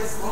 Ну,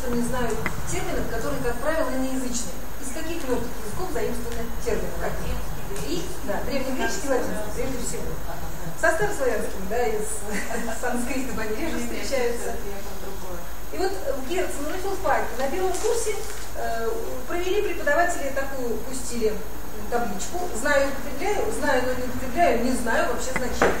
вообще значения.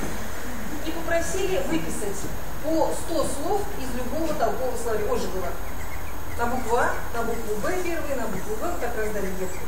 И попросили выписать по 100 слов из любого толкового словаря Ожегова. На букву А, на букву Б первые, на букву В, как раз дали Герцена.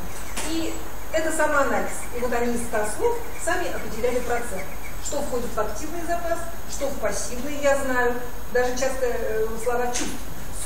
И это самоанализ. И вот они из 100 слов сами определяли процент. Что входит в активный запас, что в пассивный, я знаю. Даже часто э, слова чувств.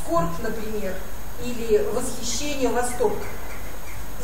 Скорбь, например, или восхищение, восторг.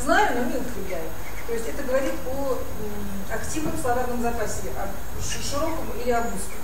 Знаю, но не употребляю. То есть это говорит о активном словарном запасе, о широком или об узком.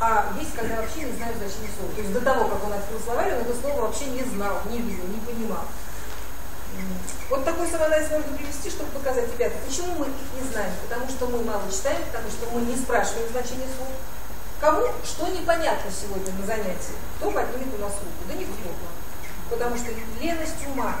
А есть, когда вообще не знаю значения слова. То есть до того, как он открыл словарь, он это слово вообще не знал, не видел, не понимал. Вот такой самоанализ можно привести, чтобы показать, ребята, почему мы их не знаем? Потому что мы мало читаем, потому что мы не спрашиваем значение слов. Кому что непонятно сегодня на занятии? Кто поднимет у нас руку? Да никто. Потому что леность ума.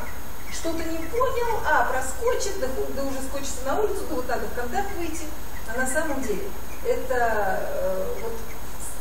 Что-то не понял, а проскочит, да, да уже скочится на улицу, да вот надо в контакт выйти. А на самом деле это э, вот,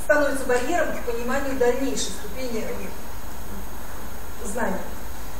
становится барьером к пониманию дальнейшей ступени э, знаний.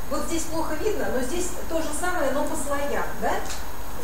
Вот здесь плохо видно, но здесь то же самое, но по слоям, да?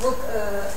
Вот э,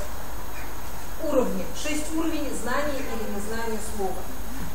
уровни, шесть уровней знания или незнания слова.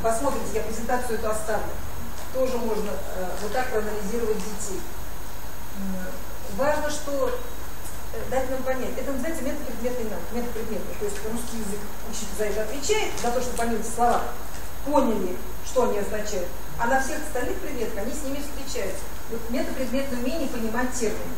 Посмотрите, я презентацию эту оставлю. Тоже можно э, вот так проанализировать детей. Важно, что э, дать нам понять. Это называется метод предметной науки, метод предметный. То есть русский язык учитель за это отвечает, за то, они эти слова поняли, что они означают. А на всех остальных предметах они с ними встречаются. Вот метод предметное умение понимать термины.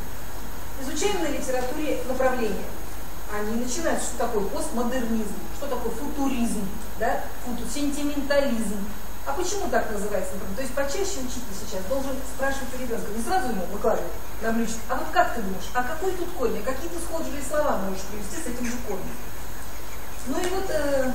Изучаем на литературе направления. Они начинают, что такое постмодернизм, что такое футуризм, да? Футу, сентиментализм. А почему так называется? То есть почаще учитель сейчас должен спрашивать у ребенка, не сразу ему выкладывать на блюдечко, а вот как ты думаешь, а какой тут корень, а какие ты схожие слова можешь привести с этим же корнем? Ну и вот э,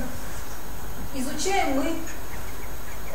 изучаем мы,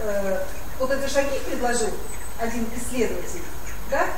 э, вот это шаги предложил один исследователь, как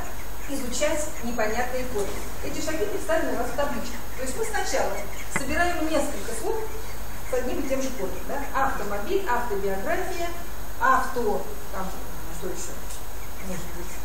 изучать непонятные корни. Эти шаги представлены у вас в табличке. То есть мы сначала собираем несколько слов с одним и тем же корнем. Да? Автомобиль, автобиография, авто, там, что еще может быть?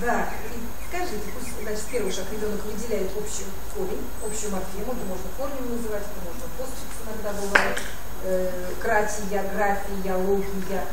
Да, и скажите, пусть, значит, первый шаг ребенок выделяет общий корень, общую морфему, это можно корнем называть, это можно постфикс иногда бывает, э, кратия, графия, логия.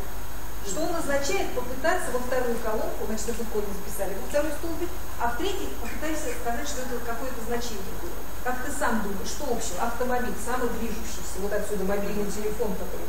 Что он означает попытаться во вторую колонку, значит, эту коду записали, во второй столбик, а в третий попытайся сказать, что это какое-то значение было. Как ты сам думаешь, что общего? Автомобиль, самый движущийся, вот отсюда мобильный телефон такой.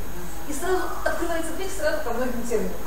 И сразу открывается дверь сразу по многим терминам.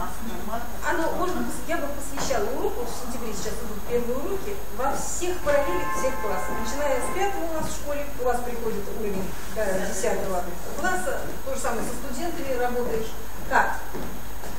Э, оно, можно, я бы посвящала урок, вот в сентябре сейчас будут первые уроки, во всех параллелях всех классов. Начиная с пятого у нас в школе, у вас приходит уровень до десятого класса, то же самое со студентами работаешь. Как?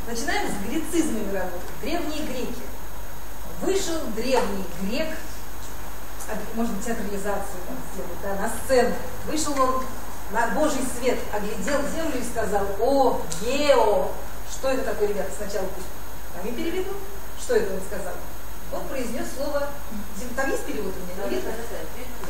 Начинаем с грецизмами работать. Древние греки. Вышел древний грек, может быть, театрализацию там сделать, да, на сцену. Вышел он на Божий свет, оглядел землю и сказал, о, Гео, что это такое, ребята, сначала пусть нами переведут. Что это он сказал? Он произнес слово, там есть перевод у меня, не видно?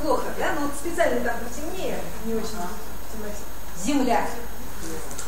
Плохо, да? Но вот специально там потемнее, не очень в темноте. Земля.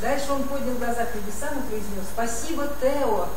Дальше он поднял глаза к небесам и произнес, спасибо, Тео.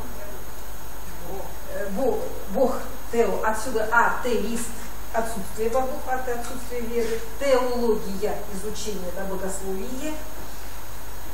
Э, Бог, Бог Тео, отсюда атеист, отсутствие богов, а отсутствие веры, теология, изучение, да, богословие.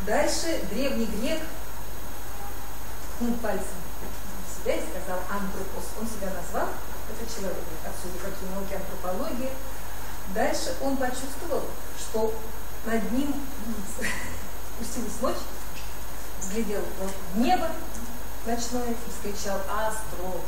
Дальше древний грек ткнул пальцем себя и сказал антропос. Он себя назвал, это человек, отсюда какие науки антропологии. Дальше он почувствовал, что над ним спустилась ночь, взглядел в небо ночное и вскричал «Астро!»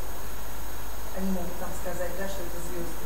Они могут там сказать, да, что это звезды.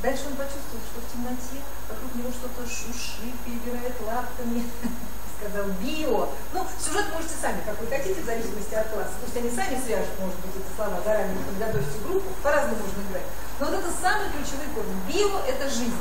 Дальше он почувствовал, что в темноте вокруг него что-то шушит, перебирает лапками, сказал био. Ну, сюжет можете сами, как вы хотите, в зависимости от класса. Пусть они сами свяжут, может быть, эти слова, заранее подготовьте группу, по-разному можно играть. Но вот это самый ключевой корень. Био – это жизнь.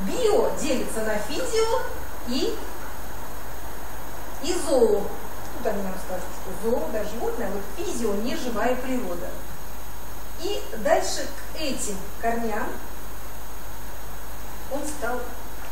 Био делится на физио и, и зоо. Тут они нам скажут, что зоо, да, животное, а вот физио – не живая природа. И дальше к этим корням он стал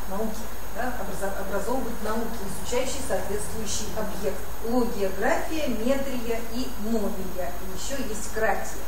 науки да, образовывать науки, изучающие соответствующий объект. Логиография, метрия и новия. И еще есть кратия.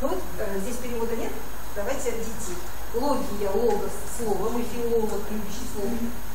Ну вот э, здесь перевода нет, давайте от детей. Логия, логос, слово, мы филолог, любящий слово.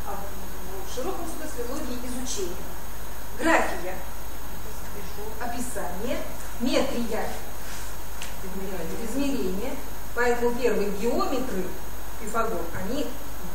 А в широком смысле логии изучения. Графия, описание, метрия, измерение. Поэтому первые геометры, Пифагор, они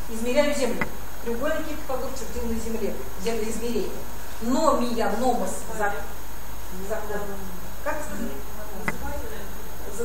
измеряют Землю. Треугольники Пифагор чертил на Земле, землеизмерение. Номия, номос, закон. Как сказать?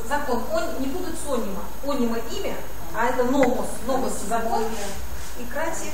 Закон. Он, не будут с онима. Имя, а это номос. Номос закон. И кратия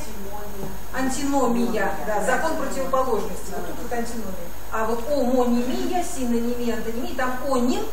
антиномия, да, закон противоположности. Вот тут вот антиномия. А вот омонимия, синонимия, антонимия, там оним,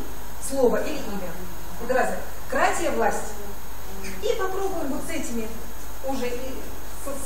слово или имя. Это разное. Кратия власть. И попробуем вот с этими уже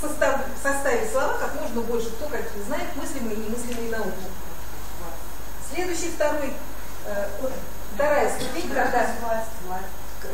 состав, составить слова как можно больше, кто какие знает, мыслимые и немыслимые науки. Следующий, второй, э, вторая ступень, когда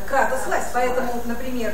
Кратос власть, поэтому, например,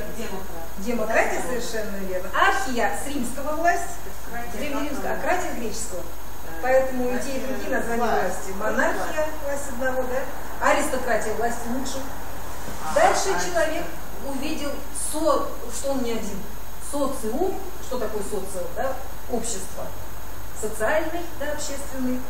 демократия совершенно верно. Архия с римского власть, древнеримская, а кратия греческого. Поэтому и те, и другие названия власти. Монархия, власть одного, да? Аристократия, власть лучше. Дальше человек увидел, что он не один социум, что такое социум, да, общество, социальный, да, общественный,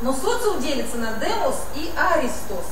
но социум делится на демос и аристос.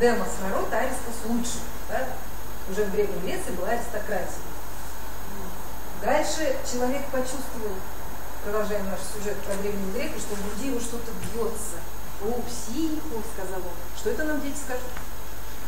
Демос – народ, аристос – лучший. Да? Уже в Древней Греции была аристократия. Дальше человек почувствовал, продолжаем наш сюжет про древнего грека, что в груди его что-то бьется. О, психу, сказал он. Что это нам дети скажут?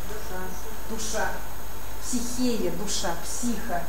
Душа. Душа. Психея, душа, психа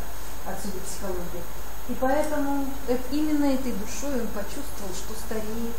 отсюда психология. И поэтому именно этой душой он почувствовал, что стареет,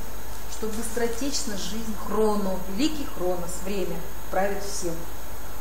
что быстротечна жизнь хроно, великий хронос, время правит всем.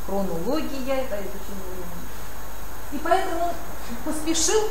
Хронология, это очень время. И поэтому он поспешил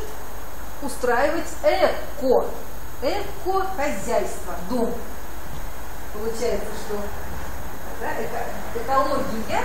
устраивать эко, эко-хозяйство, дом. Получается, что да, экология,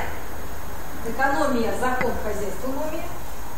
экономия, закон хозяйства, номия,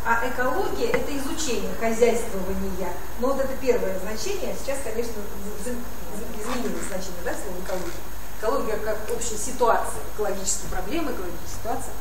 а экология – это изучение хозяйствования. Но вот это первое значение, сейчас, конечно, изменилось значение да, слова экология. Экология как общая ситуация, экологические проблемы, экологическая ситуация.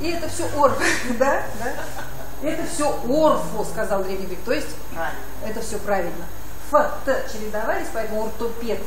И это все орг, да, да? Это все орфо, сказал древний грек. То есть Правильно. это все правильно. Ф, Т чередовались, поэтому ортопед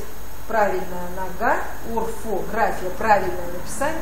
правильная нога, орфография правильное написание.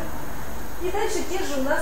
И дальше те же у нас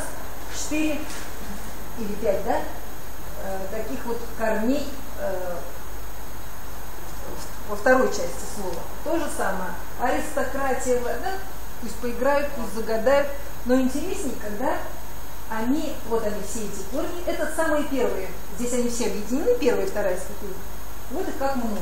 четыре или пять, да, э, таких вот корней э, во второй части слова. То же самое. Аристократия, да, пусть поиграют, пусть загадают. Но интереснее, когда они, вот они все эти корни, это самые первые. Здесь они все объединены, первая и вторая ступень. Вот их как много.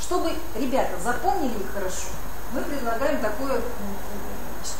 Чтобы ребята запомнили их хорошо, мы предлагаем такое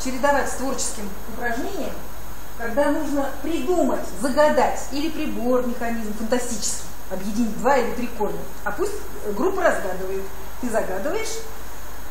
чередовать с творческим упражнением, когда нужно придумать, загадать или прибор, механизм фантастический, объединить два или три корня. А пусть группа разгадывает. Ты загадываешь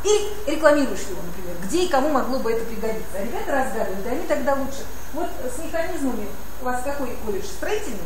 и рекламируешь его, например, где и кому могло бы это пригодиться. А ребята разгадывают, и они тогда лучше. Вот с механизмами у вас какой колледж? Строительный?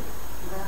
Да.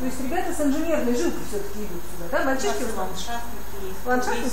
То есть ребята с инженерной жилкой все-таки идут сюда, да? Мальчишки? У нас ландшафтники есть. Ландшафтники?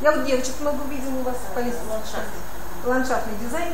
Я вот девочек много видела у вас по листу. Ландшафтники. Ландшафтный дизайн.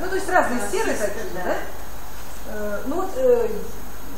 Ну, то есть разные сферы такие, да. Э, Ну вот э,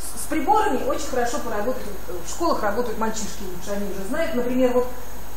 с- приборами очень хорошо поработать. Вот, В школах работают мальчишки лучше, они уже знают. Например, вот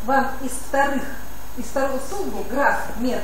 вам из вторых, из второго столба граф, метр,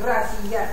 графия,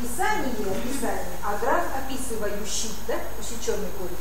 писание, описание, а граф описывающий, да, усеченный корень.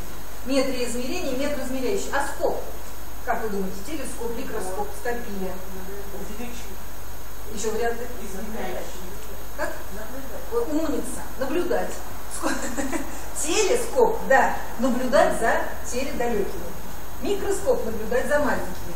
Метр измерения, метр измеряющий. А скоп? Как вы думаете, телескоп, микроскоп, скопия? Увеличить. Еще варианты? Измеряющий. Как? Умница. Наблюдать. Телескоп, да, наблюдать за теледалекими. Микроскоп наблюдать за маленькими.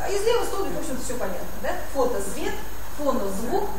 А из левого столбика, в общем-то, все понятно, да? Фото свет, фонозвук,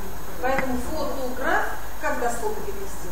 поэтому фотограф, как дословно перевести?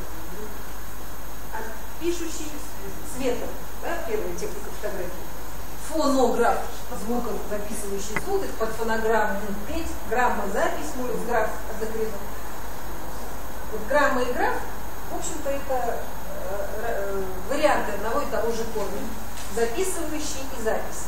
А пишущий светом, да, первая техника фотографии. Фонограф, звуком записывающий звук, под фонограмму петь, грамма запись, может, граф закрыто. Вот грамма и граф, в общем-то, это э, э, варианты одного и того же корня. Записывающий и запись.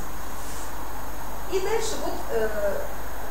И дальше вот, э,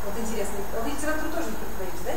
вот интересно, а вы литературу тоже преподаете, да?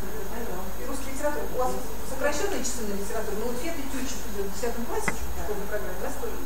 И русский литература. У вас сокращенные часы на литературу, но вот Фет и Тючев идет в 10 классе в школьной программе, да, стоит?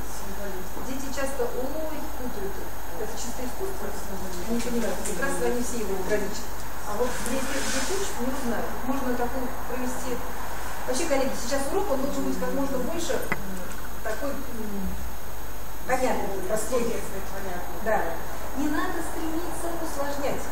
Дети часто, ой, путают. Это чисто искусство. Не понимают. Как раз они все его ограничат. А вот где где Тючев, не знаю. Можно такой провести... Вообще, коллеги, сейчас урок, он должен быть как можно больше такой понятный, простой. Понятно. Да. Не надо стремиться усложнять.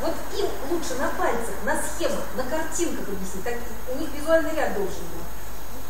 Вот им лучше на пальцах, на схемах, на картинках объяснить. Так, у них визуальный ряд должен быть.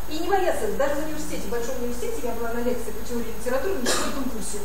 И не бояться, даже в университете, в большом университете, я была на лекции по теории литературы на четвертом курсе.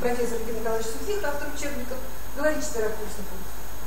Профессор Евгений Николаевич Сухих, автор учебников, говорит четверокурсникам.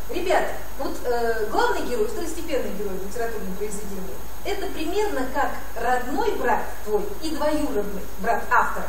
Ребят, вот э, главный герой, второстепенный герой в литературном произведении, это примерно как родной брат твой и двоюродный брат автора.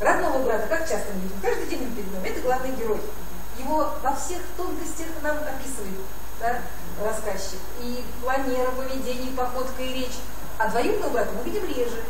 Родного брата, как часто мы видим, каждый день мы перед это главный герой. Его во всех тонкостях нам описывает да, рассказчик. И планера, поведение, походка и речь. А двоюродного брата мы видим реже.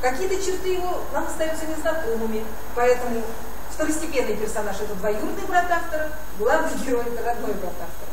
Какие-то черты его нам остаются незнакомыми. Поэтому второстепенный персонаж это двоюродный брат автора, главный герой это родной брат автора.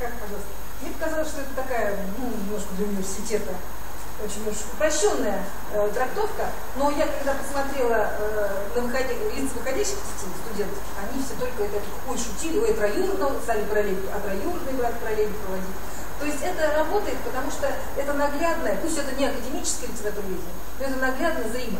Как, пожалуйста. Мне показалось, что это такая, ну, немножко для университета очень уж упрощенная э, трактовка, но я когда посмотрела э, на выходи, лица выходящих детей, студентов, они все только это ой, шутили, ой, троюродного, стали параллели, а троюродный брат параллели проводить. То есть это работает, потому что это наглядное, пусть это не академическое литературоведение, но это наглядно, зримо.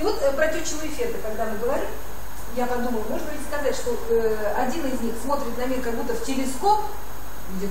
И вот э, про течевые эффекты, когда мы говорим, я подумала, можно ли сказать, что э, один из них смотрит на мир как будто в телескоп,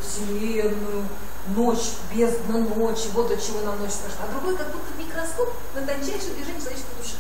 Вселенную, ночь, бездна ночи, вот от чего нам ночь страшна, а другой как будто микроскоп на тончайшее движение человеческой души.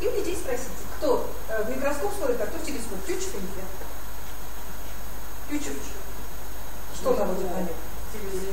И у людей спросите, кто э, в микроскоп смотрит, а кто в телескоп, Тючев или Фет? Тючев. Что наводит на мир?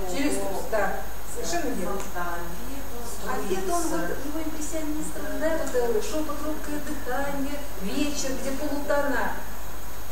Телескоп, да, совершенно верно. А где-то он, вот, его импрессионистов, да, вот э, шепот, робкое дыхание, вечер, где полутона.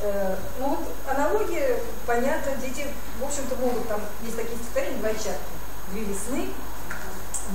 Э, ну вот аналогия, понятно, дети, в общем-то, могут там, есть такие стихотворения, два чатки, две весны,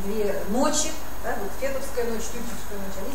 две ночи, да, вот Фетовская ночь, Тютчевская ночь, они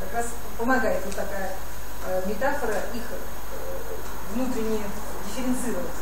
как раз помогает вот такая э, метафора их э, внутренне дифференцировать.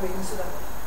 Ой, не сюда.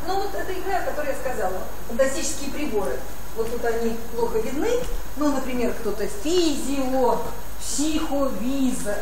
Ну вот эта игра, о которой я сказала, фантастические приборы. вот тут они плохо видны, ну, например, кто-то физио, психовиза,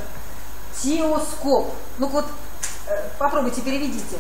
теоскоп. Ну вот, э, попробуйте, переведите.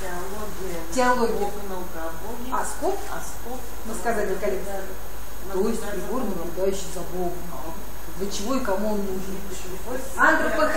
Теология. Теология. Наука о Боге. А скоп? А скоп. Мы сказали, коллеги. То есть прибор, наблюдающий за Богом. Для чего и кому он нужен. Антропох...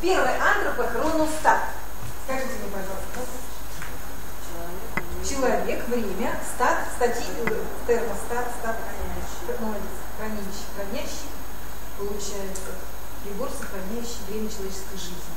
Первый антропохроностат. Скажите мне, пожалуйста. Человек, время, стат, стати, э, термостат, стат, хранящий, хранящий, получается, прибор, сохраняющий время человеческой жизни.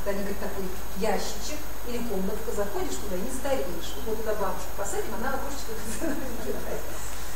Это они говорят, такой ящичек или комнатка, заходишь туда и не стареешь. Вот туда бабушку посадим, она окошечко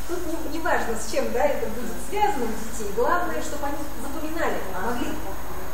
Тут не, не важно, с чем да, это будет связано у детей. Главное, чтобы они запоминали, могли,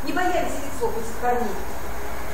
не боялись этих слов, этих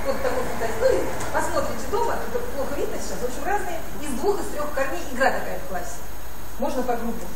вот такой фантазии. Ну посмотрите дома, тут плохо видно сейчас, в общем, разные, из двух, из трех корней игра такая в классе. Можно по группам.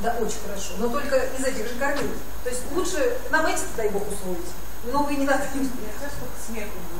Да, очень хорошо. Но только из этих же корней. То есть лучше нам эти, дай бог, усвоить. Новые не надо.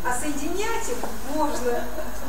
А соединять их можно.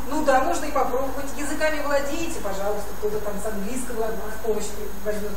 Ну да, можно и попробовать. Языками владеете, пожалуйста, кто-то там с английского в помощь возьмет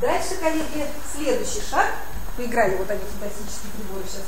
Дальше, коллеги, следующий шаг поиграли вот они фантастические приборы сейчас.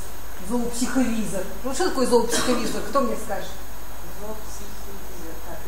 Зоопсиховизор. Ну что такое зоопсиховизор? Кто мне скажет?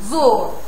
Зоо.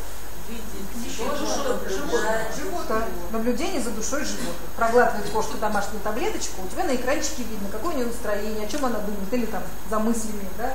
Наблюдение за душой животных. Проглатывает кошка домашнюю таблеточку, у тебя на экранчике видно, какое у нее настроение, о чем она думает, или там за мыслями, да.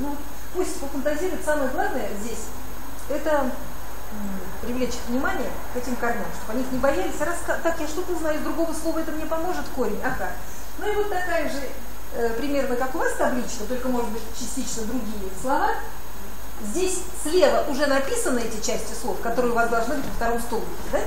Ну, пусть пофантазирует. Самое главное здесь, это привлечь их внимание к этим корням, чтобы они их не боялись. Раз, так, я что-то знаю, из другого слова это мне поможет корень. Ага. Ну и вот такая же, э, примерно как у вас табличка, только может быть частично другие слова. Здесь слева уже написаны эти части слов, которые у вас должны быть во втором столбике, да?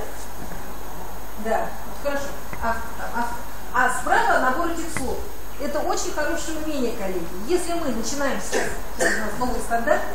Да, хорошо. А, а, а справа набор этих слов. Это очень хорошее умение, коллеги. Если мы начинаем сейчас, у нас новые стандарты,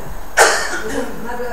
надо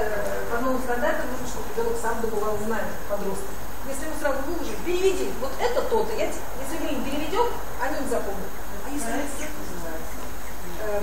по новым стандартам нужно, чтобы ребенок сам добывал знания, подросток. Если мы сразу выложим, переведи, вот это то-то, я, если мы им переведем, они не запомнят. А если э,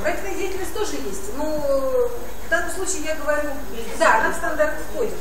Проектная деятельность тоже есть, но в данном случае я говорю, да, она в стандарт входит.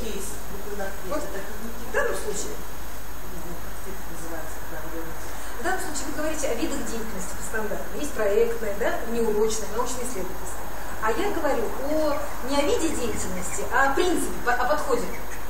Вот, в данном случае в данном случае вы говорите о видах деятельности по стандартам. Есть проектная, да, неурочная, научно-исследовательская. А я говорю о не о виде деятельности, а о принципе, о подходе.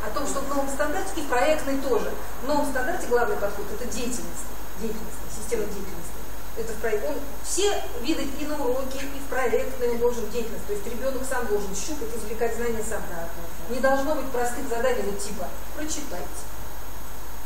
О том, что в новом стандарте и проектной тоже. В новом стандарте главный подход – это деятельность. Деятельность, система деятельности. Это в проект. Он все виды и на уроке, и в проектной он должен деятельность. То есть ребенок сам должен щупать, извлекать знания сам. Да, Не должно быть простых заданий, вот типа «прочитайте».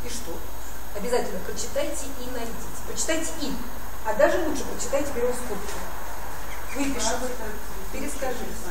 И что? Обязательно прочитайте и найдите. Прочитайте и. А даже лучше прочитайте, берем скобки. Выпишите перескажите,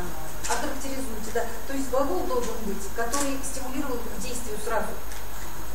охарактеризуйте, да. То есть глагол должен быть, который стимулирует к действию сразу.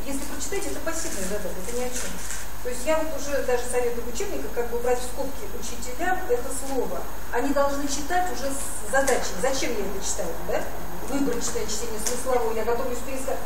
Если прочитаете, это пассивная задача, это ни о чем. То есть я вот уже даже советую в как бы брать в скобки учителям это слово. Они должны читать уже с задачей. Зачем я это читаю, да? Выборочное чтение смысловое, я готовлюсь пересказать.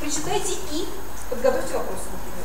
Прочитайте и подготовьте вопросы, например.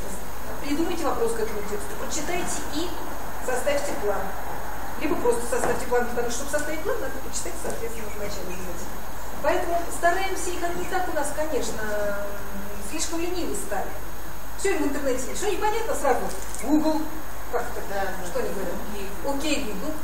Придумайте вопрос к этому тексту. Прочитайте и составьте план либо просто составьте план, потому что, чтобы составить план, надо почитать, соответственно, вначале обязательно. Поэтому стараемся их, они так у нас, конечно, слишком ленивы стали. Все в интернете. Что непонятно, сразу Google, как это, да, что они говорят? Окей, Google.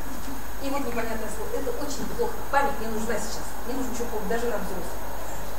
И вот непонятное слово. Это очень плохо. Память не нужна сейчас. Не нужно ничего помнить, даже нам взрослым.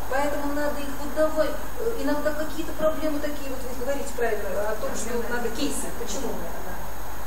Поэтому надо их вот давай. Э, иногда какие-то проблемы такие, вот вы говорите правильно, о том, что надо кейсы. Почему?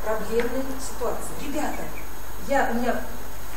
проблемной ситуации. Ребята, я, у меня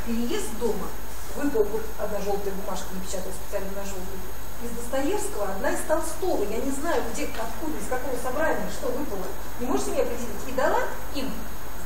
переезд дома, выпал вот одна желтая бумажка, напечатала специально на желтую, из Достоевского, одна из Толстого. Я не знаю, где, откуда, из какого собрания, что выпало. Не можете мне определить? И дала им.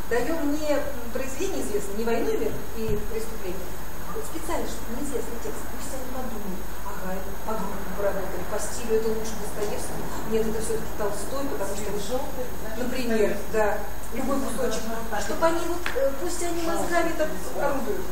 Даем не произведение известное, не войну и преступление. Вот специально, чтобы неизвестный текст. Пусть они подумают ага, это по группу поработали, по стилю это лучше Достоевский, нет, это все-таки Толстой, потому что желтый, например, да, любой кусочек, чтобы они вот, э, пусть они мозгами так орудуют.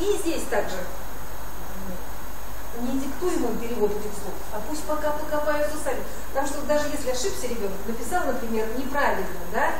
И здесь также не диктуем им перевод этих слов, а пусть пока покопаются сами. Потому что даже если ошибся ребенок, написал, например, неправильно, да,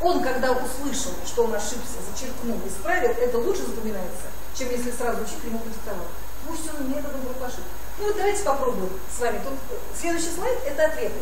он, когда услышал, что он ошибся, зачеркнул, исправил, это лучше запоминается, чем если сразу учитель ему продиктовал. Пусть он методом группы ошибок. Ну вот давайте попробуем с вами. Тут следующий слайд – это ответы.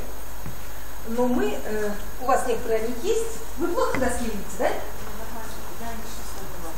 Но мы, э, у вас некоторые они есть. Вы плохо доски видите, да?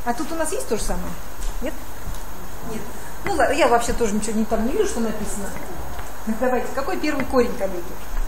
А тут у нас есть то же самое? Нет? Нет. Ну я вообще тоже ничего не, там не вижу, что написано. Давайте, какой первый корень, коллеги?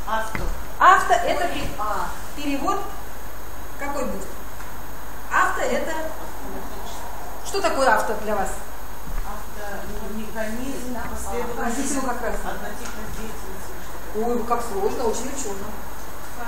Авто. Авто – это А. перевод. Какой будет? Авто – это… Что такое авто для вас? Авто, ну, механизм, А как раз. Однотипность деятельности. Ой, как сложно, очень учено.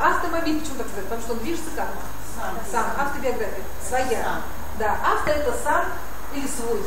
Автомобиль почему так сказать? Потому что он движется как? Сам. Сам. Автобиография. Своя. Сам. Да, авто это сам или свой.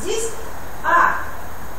Здесь А.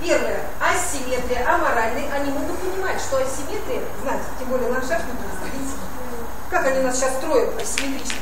Первое. Асимметрия, аморальный. Они могут понимать, что асимметрия, знаете, тем более ландшафтники, смотрите, как они нас сейчас строят асимметрично.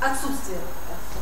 Отсутствие.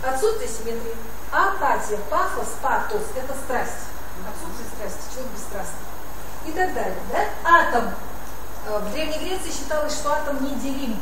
Отсутствие симметрии. Апатия, пафос, патос – это страсть. Отсутствие страсти, человек бесстрастный. И так далее. Да? Атом. Э, В Древней Греции считалось, что атом неделим.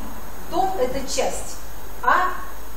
Том – это часть, а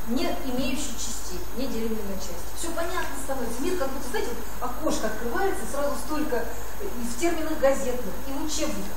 не имеющий частей, неделимый на части. Все понятно становится. Мир как будто, знаете, вот окошко открывается, сразу столько и в терминах газетных, и в учебниках.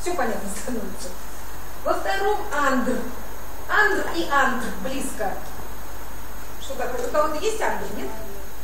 Все понятно становится. Во втором – андр. Андр и андр близко. Что такое? У кого-то есть андр, нет?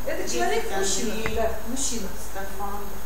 Это человек мужчина. Да, мужчина.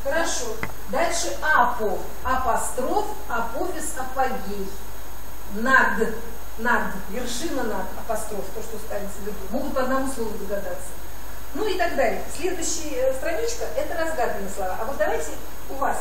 Хорошо. Дальше апо. Апостроф, апофис, апогей. Над. Над. Вершина над. Апостроф. То, что станется в виду. Могут по одному слову догадаться. Ну и так далее. Следующая э, страничка – это разгаданные слова. А вот давайте у вас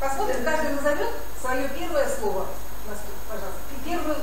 посмотрим, каждый назовет свое первое слово. Настя, пожалуйста. Первую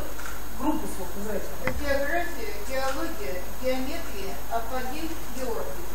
группу слов назовите. География, геология, геометрия, апогей, георгий.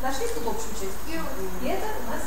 Нашли тут общую часть? Георгий. И это у нас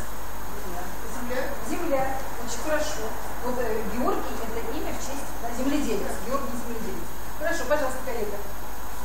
Земля. Земля. Очень хорошо. Вот э, Георгий – это имя в честь да, земледелец. Георгий земледелец. Хорошо, пожалуйста, коллега.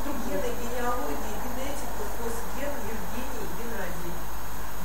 Другие. Гены, генеалогия, генетика, постген, Евгений, Геннадий.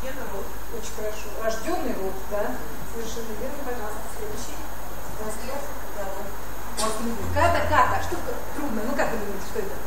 Генрод. Очень хорошо. Рожденный род, да? Совершенно верно. Пожалуйста, следующий. Ката, ката. Что такое? трудно? Ну как вы думаете, что это?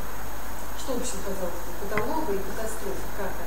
Что общее, пожалуйста? Каталога и катастрофа. Ката.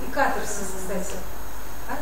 И катарсис, кстати. А?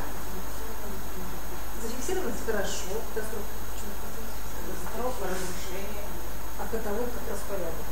Зафиксированность? Хорошо. Катастрофа, разрушение. А каталог как раз порядок.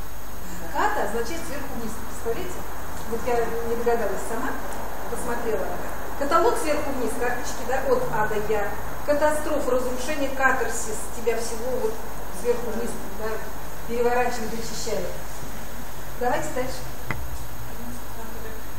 Ката означает сверху вниз. Представляете? Вот я не догадалась сама, посмотрела. Каталог сверху вниз, карточки, да, от А до Я. Катастрофа, разрушение, катарсис. Тебя всего вот сверху вниз да, переворачивает, очищает. Давайте дальше.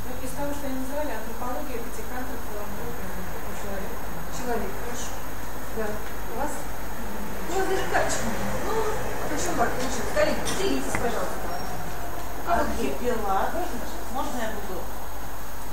Ну, из того, что они называли, антропология, пятикантов, филантропия, ну, человек. Человек, хорошо. Да. У вас? У вас даже карточка. Ну, почему так? Коллеги, делитесь, пожалуйста. Вот? Архипелаг. Можно я буду?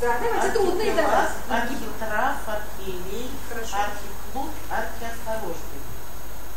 Да, давайте трудные, Архипелаг, да. архитраф, архиелей, архиплут, архиосторожный.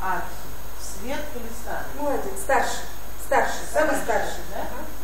Архи. Свет полисады. Молодец, старший. Старший, самый старший. да?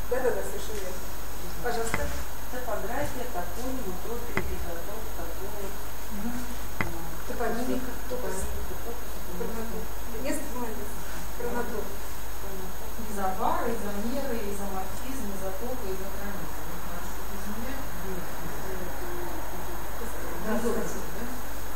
Да, да, да, совершенно верно. Пожалуйста. Топография, топоним, утопия, эпизодов, такое. Топонимика, топос. Место. Хронотоп. Изобары, изомеры, изоморфизм, изотопы, кстати.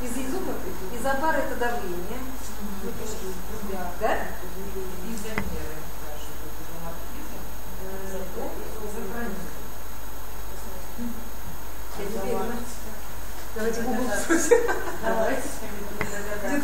Из изумов, изобар это давление. Да. да? Изомеры даже. Изоморфизм, изотоп, изохрониты. Я не уверена. Давайте Догадаться.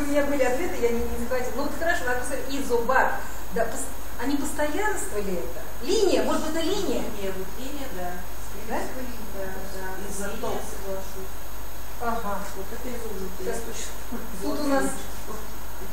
у меня были ответы, я не, не захватила. Ну вот хорошо, написали изобар. Да, они постоянство ли это? Линия, может быть, это линия? Не, вот линия, да. Да? Да, да. Изотоп. соглашусь. Ага. Вот это изумруд. Сейчас Тут у нас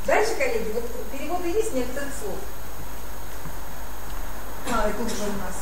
Дальше, коллеги, вот переводы есть некоторых слов. А, и тут же у нас.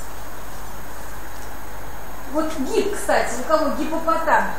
Вот гип, кстати, у кого гипопотам?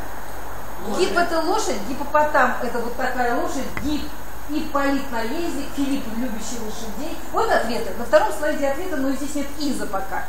Гип это лошадь, гипопотам это вот такая лошадь, гип, Ипполит наездник, Филипп любящий лошадей. Вот ответы. На втором слайде ответы, но здесь нет иза пока.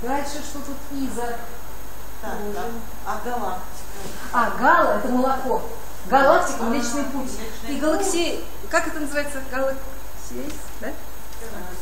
Дальше что тут иза? Так. А галактика? А, гала это молоко. Галактика, Млечный путь. И галаксия, как это называется? Галаксия, да?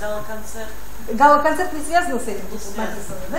Гала-концерт. Гала-концерт не связан с этим, тут вот написано, да?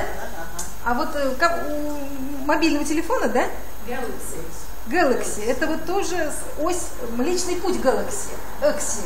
А вот э, как у мобильного телефона, да? Galaxy. Galaxy. Это вот тоже ось, Млечный путь Galaxy. Экси.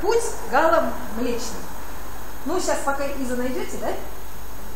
Путь Гала Млечный. Ну, сейчас пока Иза найдете, да?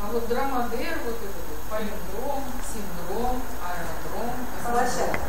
А вот драмадер, вот этот вот, палиндром, синдром, аэродром. Площадка.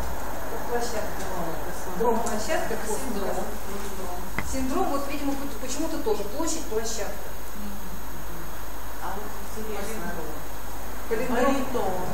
Площадка. Дром площадка, Синдром. синдром. Вот, видимо, почему-то тоже площадь, площадка. А вот интересно. Баритон.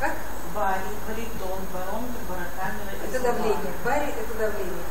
Как? Бари, баритон, барометр, барокамера. Это давление. Бари – это давление.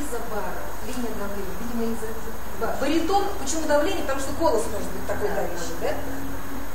Из-за бара. Линия давления. Видимо, из-за... ба- Баритон. Почему давление? Потому что голос может быть такой давящий, да?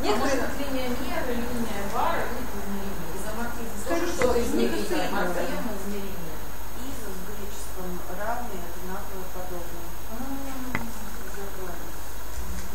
Некоторые Некоторые... линия мера, линия бара, линия измерения. Изоморфизм. Скажи, Тоже что что-то измерение, измерение. да. Морфема измерение. Иза в греческом равные, одинаково подобные.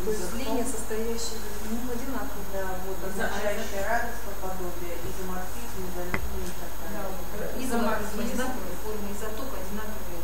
Состоящая из ну, одинаковых. Да, вот означающее равенство, подобие, изоморфизм, изолирование и так Да, далее. вот Изоморфизм, одинаковые формы, изотоп одинаковые.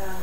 Да,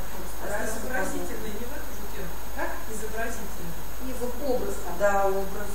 изобразительный не в эту же тему? Как? Изобразительный. Там. подобие. Да, образ.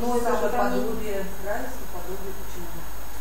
Но Ну, это самое же подобие, равенство, подобие, почему?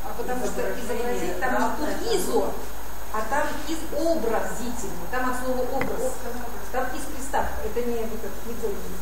А потому что изобразить, там тут изо, а там изобразительный, там от слова образ. Там из приставка, это не вот это, не двойный.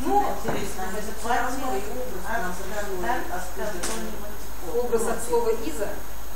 Ну, Интересно, а это платье, образ, аскартоний образ от слова изо,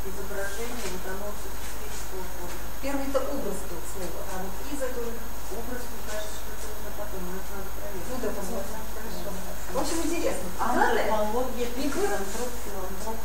Изображение, вот оно формы. первый это образ был слово, а вот изо тоже, Образ, мне кажется, что это нужно потом, это надо проверить. ну да, посмотрим. Хорошо. В общем, интересно. Главное, Антропология, филантроп, филантроп.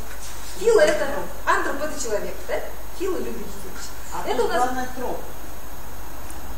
фила это, антроп это человек, да? Вещи. А Это у нас- главное троп.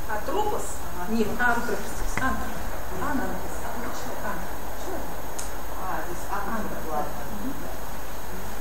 А тропос, Ага. нет, антроп, антроп, антроп, антроп. А, здесь антроп, ладно.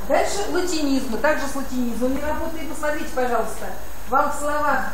Дальше латинизмы. Также с латинизмами работаем. Посмотрите, пожалуйста. Вам в словах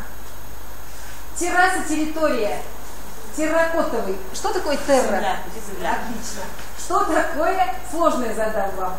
терраса, территория, терракотовый. Что такое терра? Земля, земля. Отлично. Что такое? Сложное задал вам.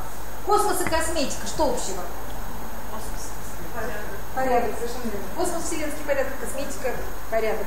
Космос и косметика. Что общего? Порядок, совершенно верно. Космос, вселенский порядок, косметика, порядок.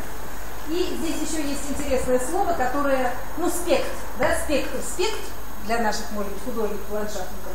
И здесь еще есть интересное слово, которое, ну, спектр, да, спектр. Спектр для наших, может быть, художников, ландшафтников,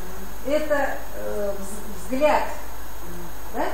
это э, вз- взгляд, да?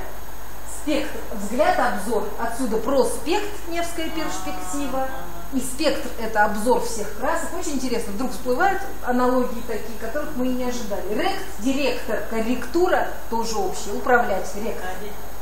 Спектр, взгляд, обзор. Отсюда проспект, Невская перспектива. И спектр – это обзор всех красок. Очень интересно, вдруг всплывают аналогии такие, которых мы и не ожидали. Рект, директор, корректура – тоже общее. Управлять, ректор.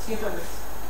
Корректировать.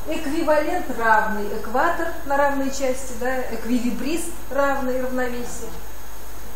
Эквивалент равный, экватор на равной части, да, эквилибрист равный, равновесие.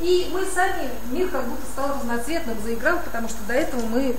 И мы сами, мир как будто стал разноцветным, заиграл, потому что до этого мы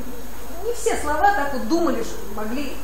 не все слова так вот думали, что могли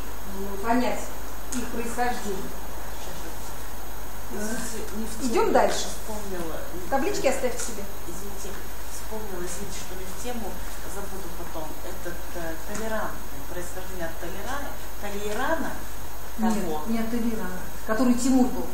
понять их происхождение. Извините, Идем дальше. Вспомнила. Таблички оставьте себе. Извините, вспомнила, извините, что не в тему, забуду потом. Этот э, толерантный, происхождение от толерана, толерана, того. Нет, не от Элирана, который Тимур был,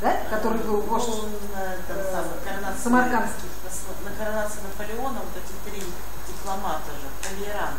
да? Который был вождь. На, там, э, самый, коронации, Самаркандский. На, коронации Наполеона вот эти три дипломата же, толерант.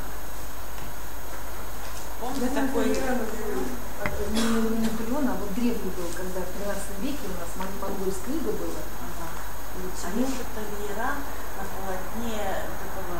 Помните такой? Э, не, не Наполеон, а вот древний был, когда в 13 веке у нас мон- монгольская книга была. Ага. Они же толеран на полотне вот этого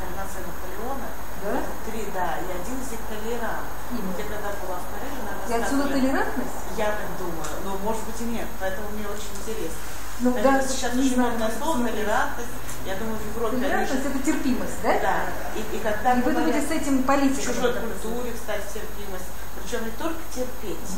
коронации Наполеона. да? Три, да, и один из них толеран. Я когда была в Париже, нам И отсюда толерантность? Я так думаю, но может быть и нет, поэтому мне очень интересно. Ну, Это да, сейчас не очень знаю, слово, смотреть. толерантность. Я думаю, в Европе Толерантность это терпимость, да? Да, и, и когда И вы думаете, с этим в политика? чужой культуре, кстати, терпимость, причем не только терпеть,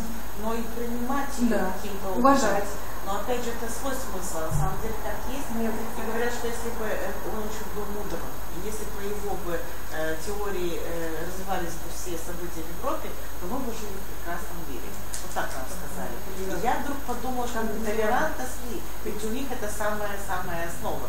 но и принимать ее Да, каким-то образом. уважать. Но опять же, это свой смысл, на самом деле так есть. Нет. И говорят, что если бы э, он очень был мудрым, и если бы его бы э, теории э, развивались бы все события в Европе, то мы бы жили в прекрасном мире. Вот так нам сказали. И я вдруг подумала, что толерантность ведь у них это самая-самая основа.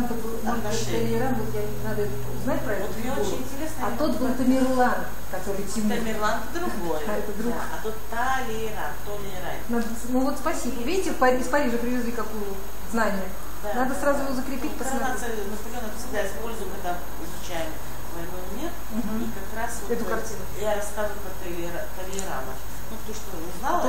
Быть, Отношения. Толеран, вот я надо узнать про Вот фигуру. очень интересно. А тот был Тамерлан, который Тимур. Тамерлан другой. А это друг. Да, а тут толерант, толерант. Надо- ну вот спасибо. Видите, из Парижа привезли какую знание. Да, Надо да, сразу его закрепить, посмотреть. Наполеона всегда используем, когда изучаем войну мир. И как раз Эту картину. я рассказываю про Толерана. Ну, ты что, узнала?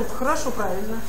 Это хорошо, правильно.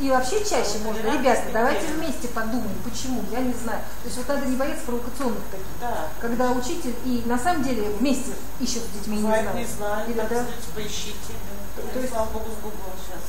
И вообще чаще можно, ребята, давайте вместе подумаем, почему, я не знаю. То есть вот надо не бояться провокационных таких. Да. Когда учитель и на самом деле вместе ищут с детьми, не Бывает, знаю. не знаю, Или так да. поищите. То есть- Слава богу, с Google сейчас.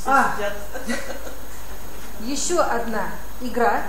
Все А. сидят. Еще одна игра.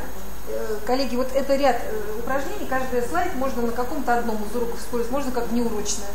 Э, Коллеги, вот это ряд э, упражнений, каждый слайд можно на каком-то одном из уроков использовать, можно как неурочное,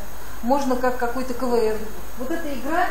можно как какой-то КВН. Вот эта игра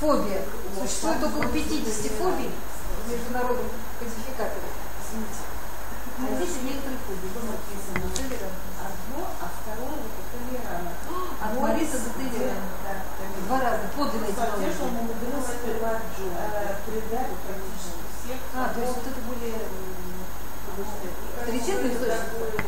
фобия. Существует около 50 фобий в международном кодификаторе. Извините. А здесь некоторые фобии. Вот написано. Одно, а второе это толерант. От Мариса до Толеранта. Два раза. Подлинная Смотришь, этимология. он умудрился придать практически всех. А, то есть вот это более авторитетный источник.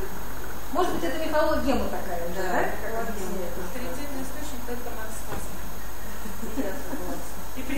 Может быть, это мифология мы такая уже, да? Авторитетный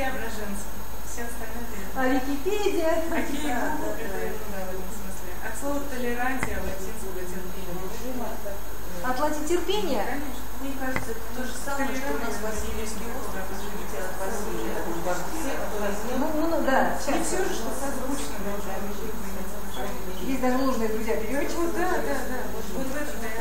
И Преображенский. Все остальные это А Википедия? Какие Google, это ну да, в этом смысле. От слова толерантия латинского терпения. От латитерпения? Конечно. Мне кажется, это то же самое, что у нас Васильевский остров, извините, от Василия. Все, возьмет, Ну, ну, ну, да, сейчас. все же, что созвучно должно быть. Есть даже ложные друзья переводчики. Да, да, да.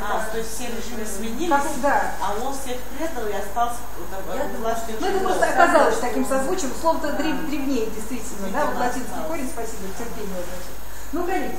А, то есть все режимы сменились, Как, да. а он всех предал и остался там, властью Ну, это просто оказалось таким созвучием. Слово-то древ- древнее, действительно. Да, вот латинский корень, спасибо, терпение, значит. Ну, коллеги,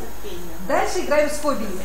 дальше играем с фобиями.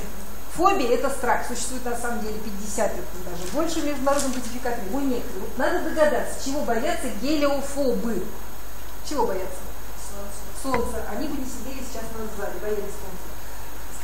Фобия – это страх. Существует на самом деле 50 лет, даже больше в международном кодификаторе. Вы некоторые. Вот надо догадаться, чего боятся гелиофобы. Чего боятся? Солнца. Они бы не сидели сейчас на зале, боялись солнца.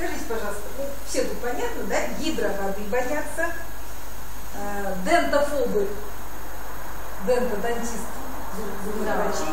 Скажите, пожалуйста, ну, все тут понятно, да? Гидро воды боятся, э, дентофобы, денто, дантист, зуб- зубные врачи.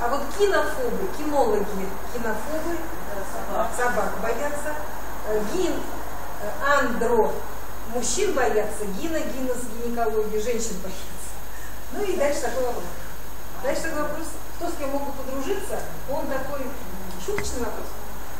А вот кинофобы, кинологи, кинофобы, собак боятся, э, гин, э, андро, мужчин боятся, гина, гинос, гинекология, женщин боятся. Ну и дальше такой вопрос. Дальше такой вопрос, кто с кем могут подружиться, он такой шуточный вопрос,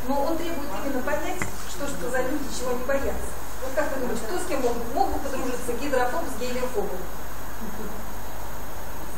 но он требует именно понять, что это за люди, чего они боятся. Вот как вы думаете, кто с кем могут, могут подружиться, гидрофоб с гелиофобом?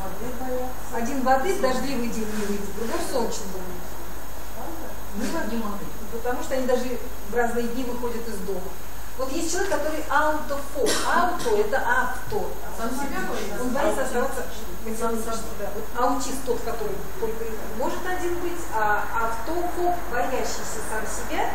воды. Один воды в дождливый день не выйдет, другой в солнечный день. Не могу. Потому что они даже в разные дни выходят из дома. Вот есть человек, который аутофоб. Ауто – это авто. Сам себя боится? Он боится оставаться. Вот аутист тот, который только может один быть, а автофоб, боящийся сам себя,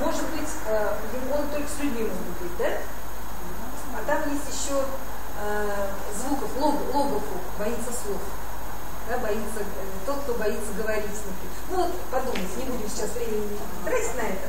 может быть, э, он только с людьми может быть, да? А там есть еще э, звуков, лог, логофоб, боится слов. Да, боится, э, тот, кто боится говорить, например. Ну вот, подумайте, не будем сейчас времени тратить на это.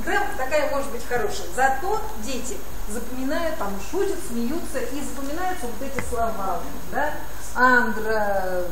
Игра такая может быть хорошая. Зато дети запоминают, там шутят, смеются и запоминаются вот эти слова. Да? Андра, э,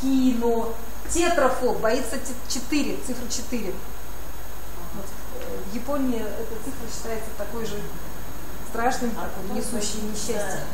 кино, тетрафоб, боится 4, цифра 4. Вот, э, в Японии эта цифра считается такой же страшным, такой, несущей несчастье.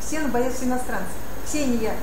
Ксена боятся иностранцев. Ксения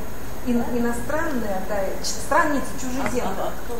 ин- иностранная, да, странница, А, чужеземка. а кто,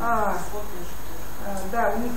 А. Э, Да, у них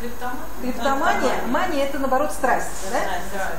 Криптоман? криптомания, мания это наоборот страсть, да? Да, да.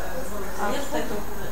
А, да? Криптомания.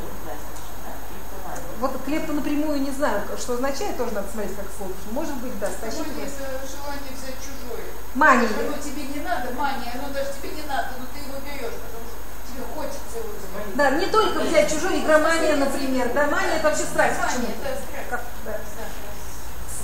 Вот клепто напрямую не знаю, что означает, тоже надо смотреть как слово. Может быть, да, стащить. Есть э, желание взять чужое. Мания. Оно тебе не надо, мания, оно даже тебе не надо, но ты его берешь, потому что тебе хочется его взять. Да, не только взять чужой, игромания, например. Да, мания это вообще страсть. Почему? Мания, это страсть. Как, да.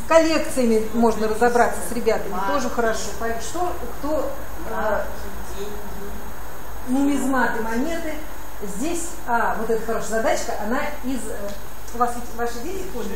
С коллекциями можно разобраться с ребятами, тоже хорошо. Что, кто э, деньги. нумизматы, монеты. Здесь, а, вот эта хорошая задачка, она из... э, У вас ведь ваши дети ходят,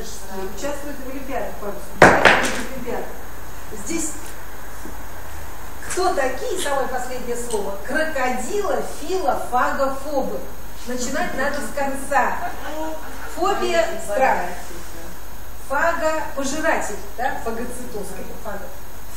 участвуют в Олимпиадах, по-моему, в Олимпиадах. Здесь кто такие, самое последнее слово, крокодила, фила, фагофобы. Начинать надо с конца. Фобия – страх. Фага – пожиратель, да, фагоцитоз, фага.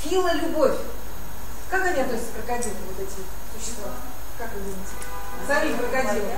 Фила – любовь. Как они относятся к крокодилам, вот эти существа? Как вы думаете? Сами крокодилы.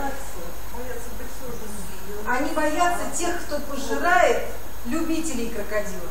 Они боятся тех, кто пожирает любителей крокодилов.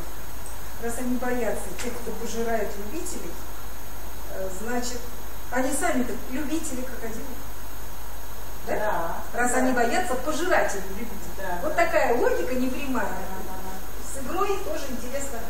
Раз они боятся тех, кто пожирает любителей, э, значит, они сами-то любители крокодилов. Да? Да. Раз они боятся эту рыбу. Да. Вот такая логика непрямая. С игрой тоже интересно.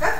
Как?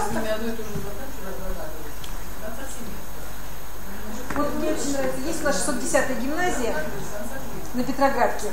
С ними одну и ту же задачу разрабатывать. Там совсем нет. Вот мне очень нравится. Есть у нас 610-я гимназия на Петроградке,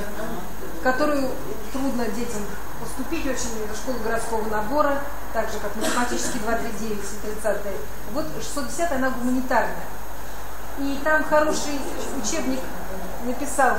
в которую трудно детям поступить очень. Это школа городского набора, так же, как математический 239 и 30 Вот 610 она гуманитарная. И там хороший учебник написал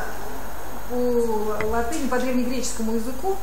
по латыни, по древнегреческому языку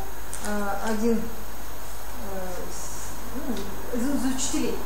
э, один э, ну, из учителей.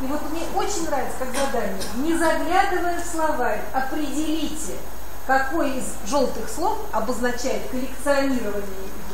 И вот мне очень нравится, как задание, не заглядывая в словарь, определите, какой из желтых слов обозначает коллекционирование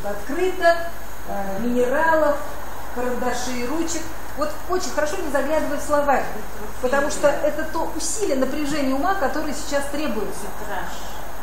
открыто, э, минералов, карандашей и ручек. Вот очень хорошо не заглядывая в словарь, потому что это то усилие, напряжение ума, которое сейчас требуется.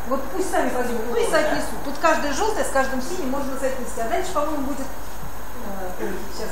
Вот пусть сами ну и соотнесут. Тут каждое желтое с каждым синим можно соотнести. А дальше, по-моему, будет э, сейчас.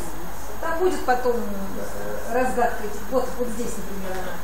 Там будет потом э, разгадка этих. Вот, вот здесь, например, она.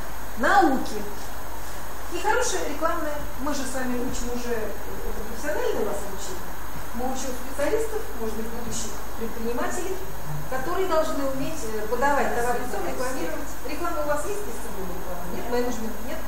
Науки. И хорошая рекламная. Мы же с вами учим уже э, профессионально вас обучили. Мы учим специалистов, может быть, будущих предпринимателей, которые должны уметь э, подавать товар рекламировать. Реклама у вас есть, если вы реклама? Нет, менеджмент нет?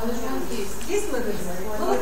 Менеджмент есть. Есть менеджмент? Ну, вот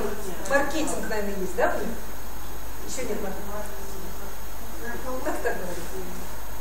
маркетинг, наверное, есть, да? Еще нет маркетинга. Так, так говорит.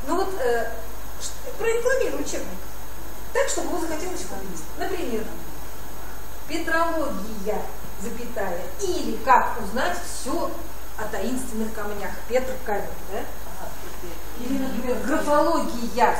Ну вот, э, прорекламируй учебник. Так, чтобы его захотелось купить. Например, петрология, запятая, или как узнать все о таинственных камнях. Петр камень, да? Или, например, графология,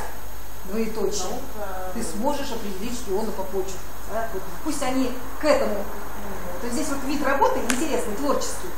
двоеточие Наука. ты сможешь определить шпиона по почерку. Да? Вот пусть они к этому. м, То есть здесь вот вид работы интересный, творческий.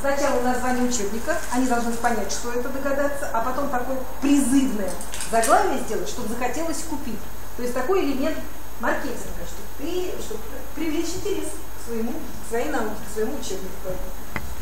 Сначала название учебника, они должны понять, что это догадаться, а потом такое призывное заглавие сделать, чтобы захотелось купить. То есть такой элемент маркетинга, что ты, чтобы привлечь интерес к своему, к своей науке, к своему учебнику.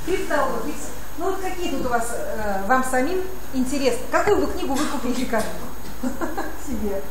Криптология. Ну вот какие тут у вас, э, вам самим интересно? Какую бы книгу вы купили каждому? Себе.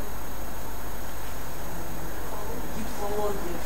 Гипология.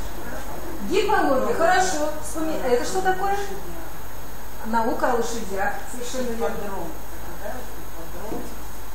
Гипология, хорошо. Вспоми- Это что такое? Наука о лошадях, совершенно верно.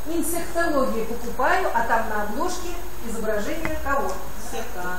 Инсектологию покупаю, а там на обложке изображение кого? Секана.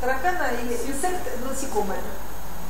Таракана или инсект насекомое.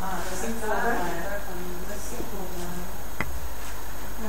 А. Насекомое.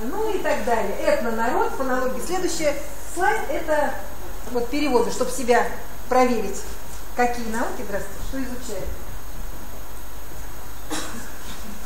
Ну и так далее. Этнонарод, фонология. Следующий слайд это вот переводы, чтобы себя проверить. Какие науки, здравствуйте, что изучают.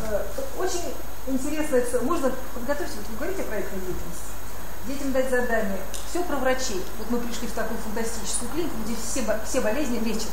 Э, Очень интересно, можно подготовить, вот вы говорите о проектной деятельности, детям дать задание, все про врачей. Вот мы пришли в такую фантастическую клинику, где все, все болезни лечат.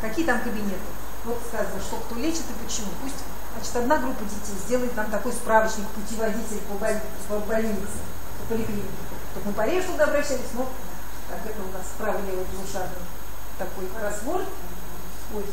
Какие там кабинеты? Вот сказано, что кто лечит и почему. Пусть значит, одна группа детей сделает нам такой справочник, путеводитель по, боль- по больнице, по поликлинике. Только мы пареж туда обращались, но так это у нас справа-лево двушарный такой разбор. Ой,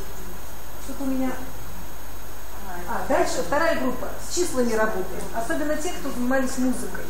что-то у меня а, дальше вторая группа с числами работает. Особенно те, кто занимались музыкой.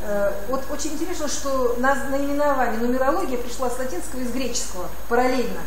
Э, Вот очень интересно, что наз- наименование нумерология пришла с латинского и с греческого параллельно.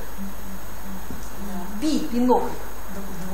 Би, пинокль,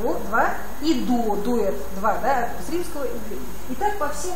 дво- два, и дуо, дуэт, два, да, с римского и гре- И так по всем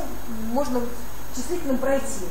можно числительным пройти.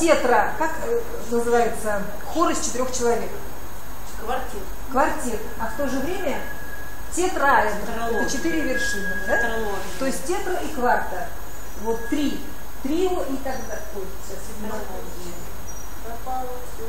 Тетра, как э, называется, хор из четырех человек. Квартир. Квартет. А в то же время тетраэдр. Это четыре вершины. Да? То есть тетра и кварта. Вот три. Трио и так далее. Ой, сейчас, седьмая.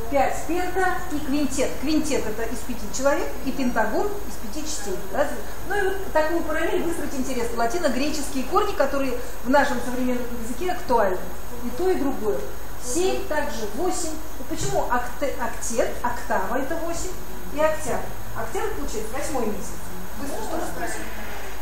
Пять пента и квинтет. Квинтет это из пяти человек, и пентагон из пяти частей. Разве? Ну и вот такую параллель выстроить интересно. Латино-греческие корни, которые в нашем современном языке актуальны. И то, и другое. Семь, также восемь. Почему акте- октет, октава это восемь, и октябрь? Октябрь получается восьмой месяц. Быстро что спросить?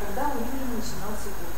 Когда у Юли начинался год?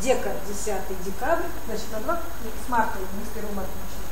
Дека, 10 декабрь, значит, на два, с марта, не с 1 марта начали.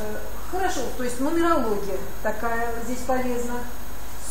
Э, Хорошо, то есть нумерология такая здесь полезна.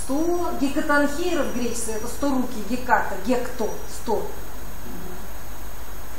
100 гекатанхейров греческое, это 100 руки, геката, гекто, 100.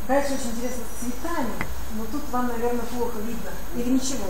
Дальше очень интересно с цветами, но тут вам, наверное, плохо видно. Или ничего?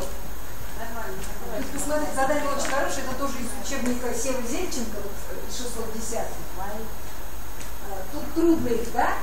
Тут, посмотрите, задание очень хорошее, это тоже из учебника Севы Зельченко, вот, э, 610 Э, Тут трудно их, да?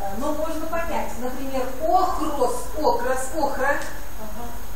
Э, Но можно понять. Например, охрос, окрас, охра.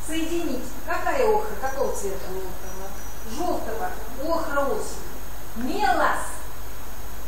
Соединить. Какая охра? Какого цвета? Желтого. Охра осень. Мелас.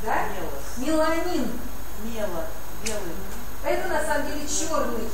Да? Мелос. Меланин. Мело. Белый. Это на самом деле черный.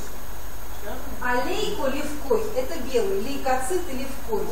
А лейко левкой – это белый, лейкоцит и левкой.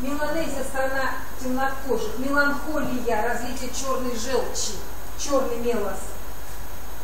Меланезия – страна темнокожих. Меланхолия – развитие черной желчи, черный мелос.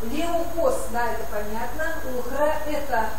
Леукоз, да, это понятно. Ухра – это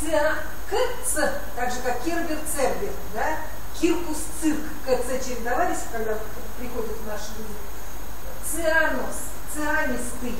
циакц, так же как Кербер Цербер, да? Киркус цирк, КЦ чередовались, когда приходят в наш язык. Цианос, цианистый,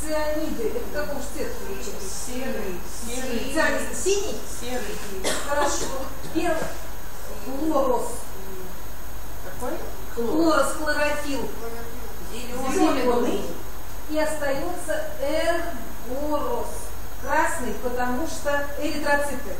цианиды, это какого же цвета получается? Серый. Серый. Цианистый, синий? Серый. Хорошо. Белый. Хлорос. Какой? Хлорос, хлорофилл. Зеленый. И остается эргорос. Красный, потому что эритроциты.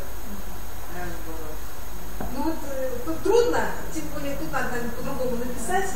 Ну вот э, тут трудно, тем более тут надо наверное, по-другому написать,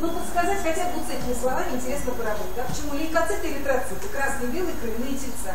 но подсказать хотя бы вот с этими словами интересно поработать. Да? Почему лейкоциты и эритроциты? Красные, белые, кровяные тельца.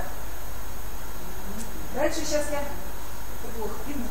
Дальше сейчас я... Плохо видно.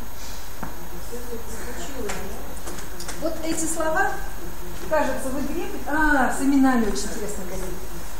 Вот эти слова, кажется, в игре... А, с именами очень интересно, коллеги.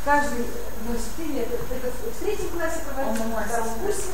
Каждый носит имя. Это, это в третьем классе проводится, в втором курсе.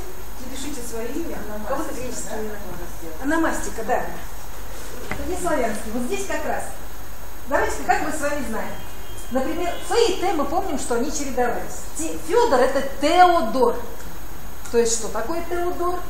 Напишите свое имя. Греческое имя. Аномастика, да. Это не славянский. Вот здесь как раз. Давайте, как мы с вами знаем. Например, Ф и Т мы помним, что они чередовались. Федор это Теодор. То есть что такое Теодор?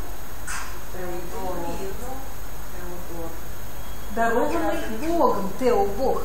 Дарованный Богом, Тео Бог.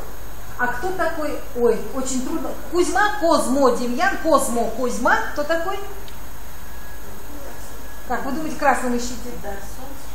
А кто такой? Ой, очень трудно. Кузьма, Козмо, Демьян, Козмо, Кузьма. Кто такой? Как вы думаете, красным ищите? Да, солнце.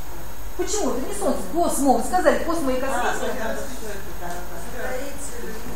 Почему? Это не солнце. Космо. Вы сказали, космо и А, космическое.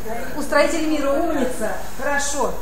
да. Устроитель мира умница. Хорошо.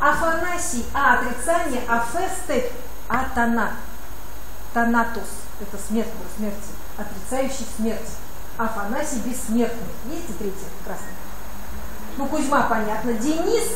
Афанасий, а отрицание, а фестеп, а тана. Танатус. Это смерть, смерти. Отрицающий смерть. Афанасий бессмертный. И третье красное? Ну, Кузьма, понятно. Денис,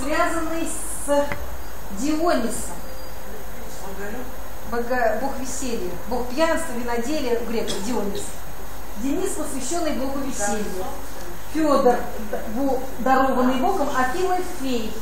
связанный с Дионисом. Бога- бог веселья, бог пьянства, виноделия у греков, Дионис. Денис, посвященный богу веселья. Федор, дарованный богом, а фей.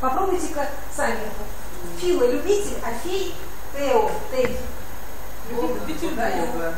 Попробуйте-ка сами. Фила любитель, а фей Тео, Тей. Любитель Бога.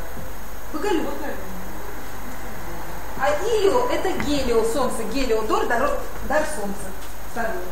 Боголюб. А Илио это гелио, солнце, гелиодор, дар, дар солнца. Второй.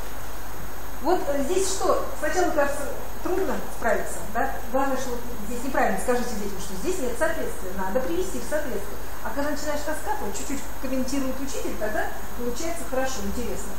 Вот э, здесь что? Сначала кажется трудно справиться, да? Главное, что вот здесь неправильно скажите детям, что здесь нет соответствия. Надо привести в соответствие. А когда начинаешь раскапывать, чуть-чуть комментирует учитель, тогда получается хорошо, интересно.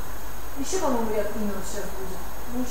Еще, по-моему, ряд имен сейчас будет. Муж.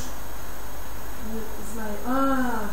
Не знаю. А,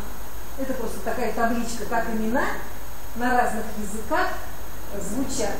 это просто такая табличка, как имена на разных языках звучат.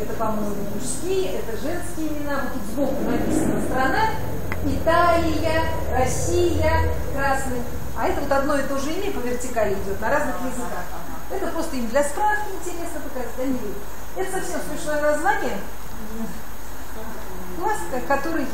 Это, по-моему, мужские, это женские имена. Вот тут сбоку написана страна. Италия, Россия, красный. А это вот одно и то же имя по вертикали идет на разных языках. Это просто им для справки интересно показать. Да не. Это совсем смешное название. Класс, ко- который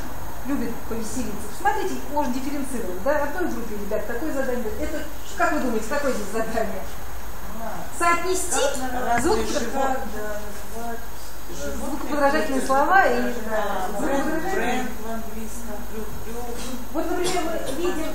любит повеселиться. Смотрите, можно дифференцировать. Да? В одной группе, ребят, такое задание. Это, как вы думаете, какое здесь задание? Соотнести звук, да, звукоподражательные слова и Вот, например, мы видим,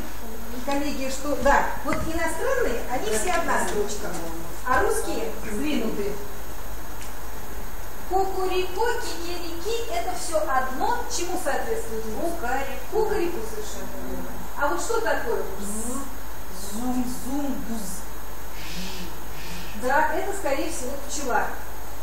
коллеги, что, да, вот иностранные, они все одна строчка, а русские сдвинутые. Кукурико, кикирики – это все одно, чему соответствует Кукари. Кукарику совершенно. А вот что такое? зум, зум, буз. Да, это, скорее всего, пчела.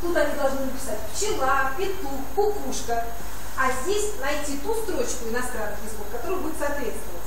Тут они должны написать пчела, петух, кукушка. А здесь найти ту строчку иностранных языков, которая будет соответствовать.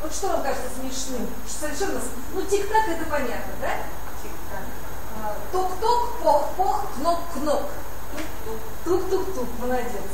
Вот что вам кажется смешным? Совершенно... Ну, тик-так это понятно, да? А, Ток-ток, пох-пох, кнок-кнок. Тук-тук-тук, молодец.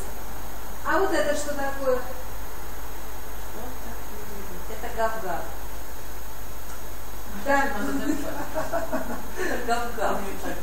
А вот это что такое? Это гав-гав. Да. Гав-гав.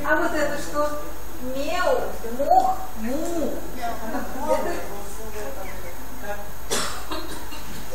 А вот это что? Меу, мох, му. Это,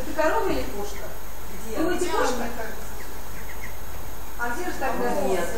это корова или кошка? Думаете, кошка? А где же тогда? Нет,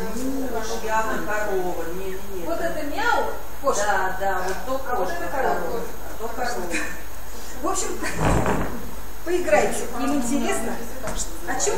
явно корова. Не, не, не. Вот это мяу, кошка. Да, да, вот то А вот кошка, это корова. а то корова. В общем, поиграйте. Им интересно. О чем?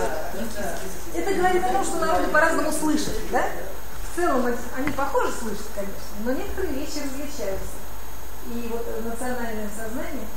Это говорит о том, что народы по-разному слышат, да? В целом они похоже слышат, конечно, но некоторые вещи различаются. И вот национальное сознание.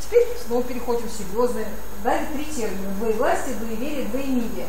Теперь снова переходим в серьезное. Дали три термина. Двоевластие, двоеверие, двоемирие.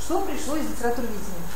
Что пришло из литературоведения?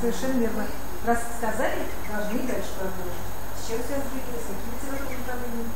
Совершенно верно. Раз сказали, должны дальше продолжить. С чем связано с каким литературным направлением?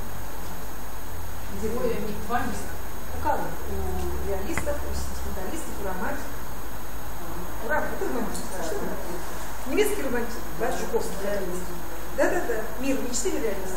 Ой, они два места. у кого? У реалистов, у сентименталистов, у романтиков. У романтиков. Это романтик. Немецкий романтик, да, Жуковский. Да-да-да. Мир мечты реальность?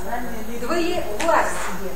Двое власти.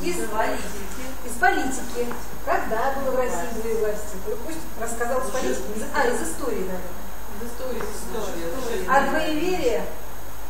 Из, из политики. Когда было в России двое власти? Пусть рассказал с политики. Из- А, из истории, наверное. Из истории, из истории. А двоеверие,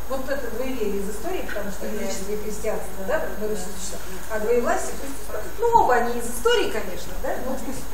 вот это двоеверие из истории, потому что язычество и христианство, да, мы решили, что. А двоевластие, пусть, ну оба они из истории, конечно, да, но пусть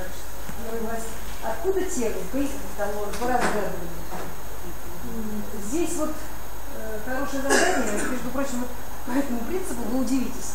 двоевластие. Откуда термин? Поясните, по разгадыванию. Здесь вот э, хорошее задание, между прочим, вот по этому принципу вы удивитесь.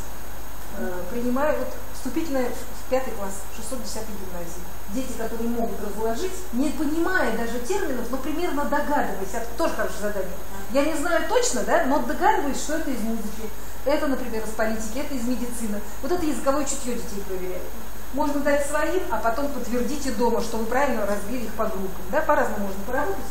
Э, принимаю вот вступительное в пятый класс, 610 гимназии. Дети, которые могут разложить, не понимая даже терминов, но примерно догадываясь, это тоже хорошее задание. Я не знаю точно, да, но догадываюсь, что это из музыки, это, например, из политики, это из медицины. Вот это языковое чутье детей проверяют. Можно дать своим, а потом подтвердите дома, что вы правильно разбили их по группам. Да, по-разному можно поработать.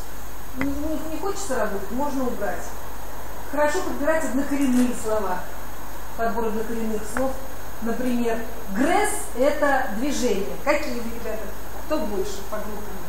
Не- не хочется работать, можно убрать. Хорошо подбирать однокоренные слова. Подбор однокоренных слов. Например, гресс – это движение. Какие вы, ребята? Кто больше по группам?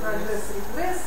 Прогресс, регресс.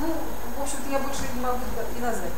Ну, в общем-то, я больше не могу и назвать.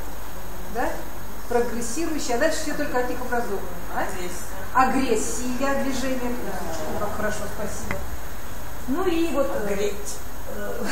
Да? Прогрессирующие, а дальше все только от них образованы. А? Агрессия, движение. Ну, как хорошо, спасибо. Ну и вот э, Греть. э,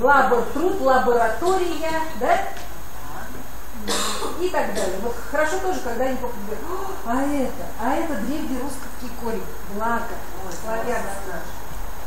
лабор, труд, лаборатория, да? И так далее. Вот хорошо тоже, когда они говорят, «О, а это, а это древнерусский корень, благо, славянский.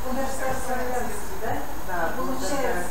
Он даже скажет славянский, да? Да, И получается,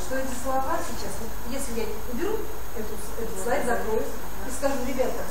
что эти слова сейчас, вот если я уберу эту, этот слайд, закрою и скажу, ребята,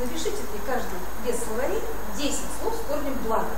напишите мне каждый без словарей 10 слов с корнем благо.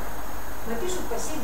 Напишут по 7-8.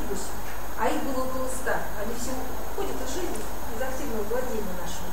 А их было около 100. Они все уходят из жизни, из активного владения нашего.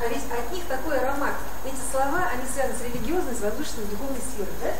А ведь от них такой аромат. Эти слова, они связаны с религиозной, с возвышенной, с духовной сферой, да?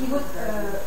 И вот э,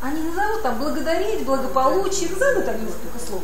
они назовут там благодарить, благополучие, назовут они несколько слов.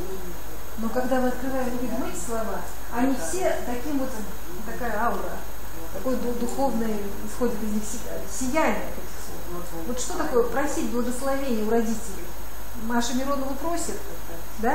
Но когда мы открываем и видим эти слова, они все таким вот, такая аура, такой ду- духовный, исходит из них си- сияние от этих слов. Вот что такое просить благословения у родителей? Маша Миронова просит, да?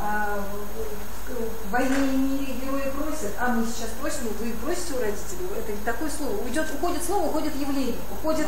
А в- войне и мире герои просят, а мы сейчас просим, вы просите у родителей, это не такое слово. Уйдет, уходит слово, уходит явление, уходит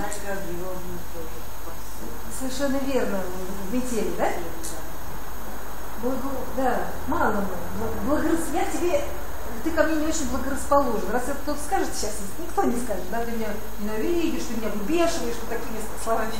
совершенно верно в метели, да? Благо- да, мало мы. Благорас... Я тебе, ты ко мне не очень благорасположен. Раз это кто-то скажет сейчас, никто не скажет, да, ты меня ненавидишь, ты меня выбешиваешь, вот такими словами.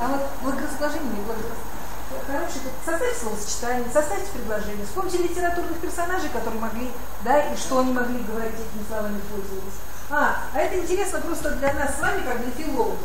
А вот благорасположение не благорасположение. Хороший, тут составьте словосочетание, составьте предложение, вспомните литературных персонажей, которые могли, да, и что они могли говорить этими словами пользовались. А, а это интересно просто для нас с вами, как для филологов.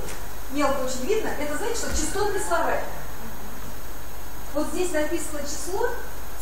Мелко очень видно, это значит, что частотный словарь. Вот здесь написано число,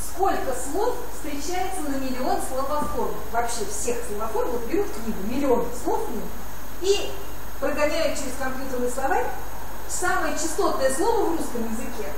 сколько слов встречается на миллион словоформ. Вообще всех словоформ, вот берут книгу, миллион слов в и прогоняют через компьютерный словарь самое частотное слово в русском языке.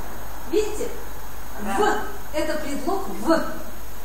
Видите? В. Это предлог в.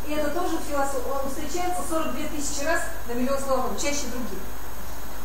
И это тоже философ. Он встречается 42 тысячи раз на миллион словоформ, чаще других.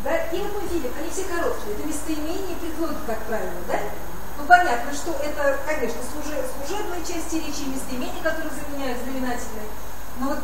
Да? И вот мы видим, они все короткие. Это местоимение и предлоги, как правило, да? Ну, понятно, что это, конечно, служи- служебные части речи, местоимения, которые заменяют знаменательные. Но вот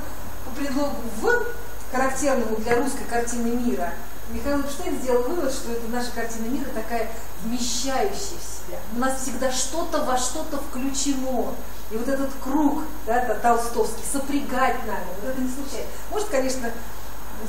по предлогу «в», характерному для русской картины мира, Михаил Эпштейн сделал вывод, что это наша картина мира такая вмещающая в себя. У нас всегда что-то во что-то включено. И вот этот круг, да, это толстовский, сопрягать надо, вот это не случайно. Может, конечно,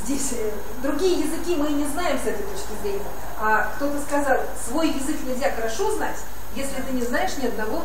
здесь э, другие языки мы не знаем с этой точки зрения. А кто-то сказал, свой язык нельзя хорошо знать, если ты не знаешь ни одного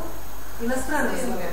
иностранного языка.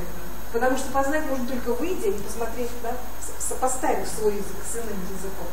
Потому что познать можно только выйдя и посмотреть, да, сопоставив свой язык с иным языком.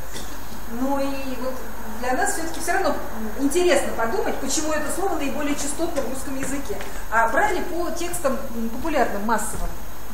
Ну и вот для нас все-таки все равно интересно подумать, почему это слово наиболее частотно в русском языке. А брали по текстам популярным, массовым.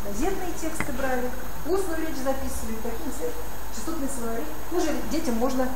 Газетные тексты брали, устную речь записывали, такие частотные словари. Тоже детям можно,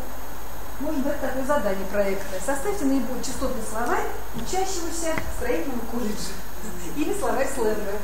можно дать такое задание проектное. Составьте наиболее частотный словарь учащегося строительного колледжа. Или словарь сленга.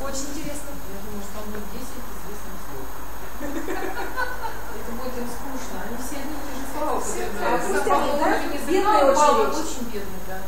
Очень интересно. Я думаю, что там будет 10 известных слов. Это будет им скучно. Они все одни и те же слова употребляют. А пусть они, да? знаю, очень очень бедный, да.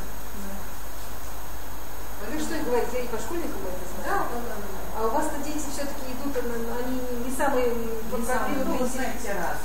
Вы что и говорите, я и по школьникам это знаю. Да, да, да. да. А у вас-то дети все-таки идут, на- они не самые продвинутые ну, знаете, раз.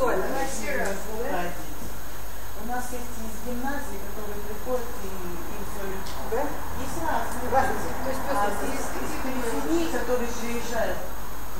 У нас есть из гимназии, которые приходят и им все легко. Да? Есть разные. То есть А просто есть периферии, которые приезжают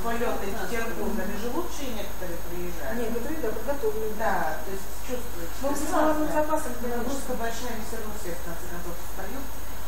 полеты из Петербурга, они же лучшие некоторые приезжают. некоторые, да, подготовлены. Да, то есть чувствуешь. Но с разное. запасом, Но конечно. Нагрузка большая, они все равно все в конце концов встают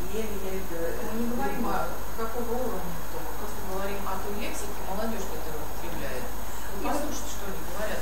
еле-еле Мы не говорим о какого уровня мы просто говорим о той лексике, молодежь, которая употребляет. Вы послушайте, что они говорят.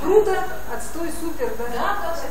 Круто, отстой, супер, да. Да, да, все.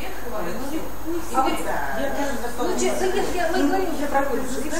Я это говорю. Ну, всё. не А вот- Ну, не че- да знаю. нет, я- мы говорим уже про колледж, и.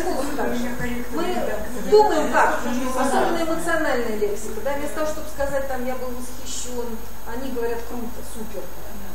Мы думаем как, особенно эмоциональная лексика, да, вместо того, чтобы сказать, там, я был восхищен, они говорят круто, супер.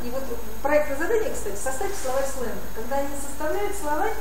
И вот проектное задание, кстати, составьте словарь сленга. Когда они составляют словарь,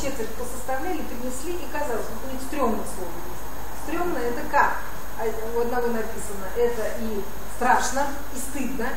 четверть посоставляли, принесли, и казалось, у них стрёмное слово есть. Стрёмно это как? А У одного написано, это и страшно, и стыдно,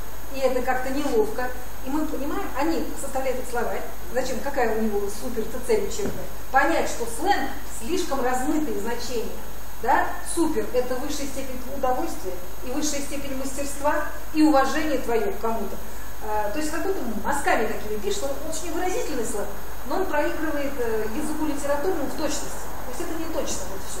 и это как-то неловко. И мы понимаем, они составляют этот словарь, зачем, какая у него супер цель учебная, понять, что сленг слишком размытые значения. Да? Супер – это высшая степень удовольствия и высшая степень мастерства и уважения твое к кому-то. А, то есть как будто мазками такими пишет, он очень выразительный сленг, но он проигрывает э, языку литературному в точности. То есть это не точно вот все.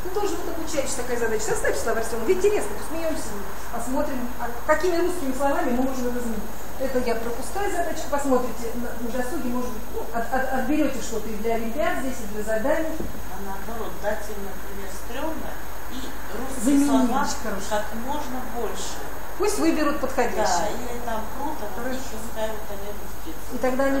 Ну, тоже вот обучающая такая задача. Составьте словарь сленга. Ведь интересно, посмеемся, посмотрим, а какими русскими словами мы можем это изменить. Это я пропускаю задачу, посмотрите на, на досуге, может быть, ну, от- от- отберете что-то и для олимпиад здесь, и для заданий. А наоборот, дать им, например, стрёмно и русские Заменить слова хорошо. как можно больше. Пусть выберут Да, подходящие. или там круто, вот они русские. И тогда они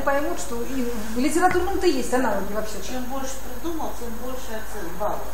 поймут, что и в литературном-то есть аналоги вообще. Чем больше придумал, тем больше оценок баллов.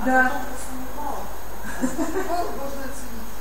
А Да. можно оценить.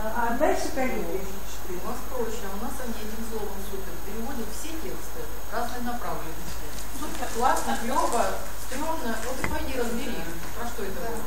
А дальше, коллеги, У вас проще, а у нас они этим словом супер переводят все тексты разной направленности. Супер, классно, клево, стрёмно. Вот пойди разбери, про что это было.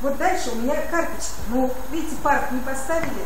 Вот дальше у меня карточка. Ну, видите, парк не поставили,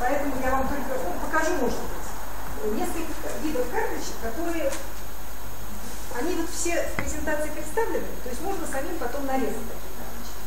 поэтому я вам только ну, покажу, может быть, несколько видов карточек, которые, они вот все в презентации представлены, то есть можно самим потом нарезать такие карточки.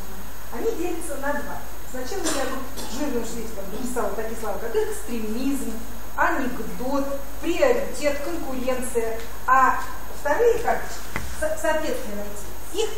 Они делятся на два. Сначала я жирным шрифтом написала такие слова, как экстремизм, анекдот, приоритет, конкуренция. А вторые карточки, со- соответственно, эти, их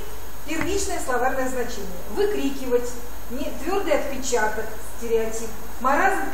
первичное словарное значение. Выкрикивать, не, твердый отпечаток, стереотип, маразм,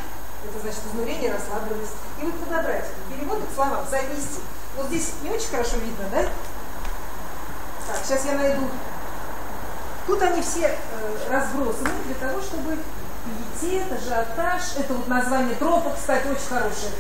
это значит изнурение, расслабленность. И вот подобрать переводы к словам, соотнести. Вот здесь не очень хорошо видно, да? Так, сейчас я найду Тут они все э, разбросаны для того, чтобы пиетет, ажиотаж, это вот название тропа, кстати, очень хорошее.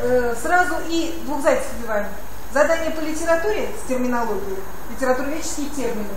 Э, сразу и двух зайцев убиваем. Задание по литературе с терминологией, литературоведческие термины.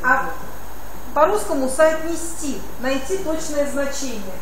А по-русскому соотнести, найти точное значение.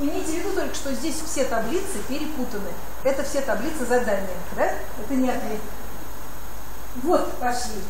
Имейте в виду только, что здесь все таблицы перепутаны. Это все таблицы задания, да? Это не ответ. Вот, пошли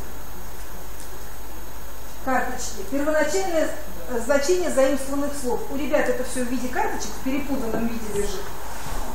карточки. Первоначальное э, значение заимствованных слов. У ребят это все в виде карточек, в перепутанном виде лежит.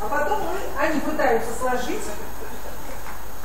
А потом мы, они пытаются сложить,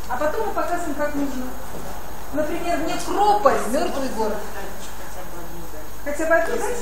а потом мы показываем, как нужно. Например, некрополь, мертвый город. Хотя бы одну дать?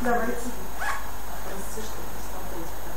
Давайте. Прости, что посмотреть, как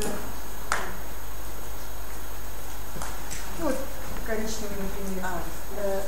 что. Да. Ну, Вот коричневый, например. А, Э,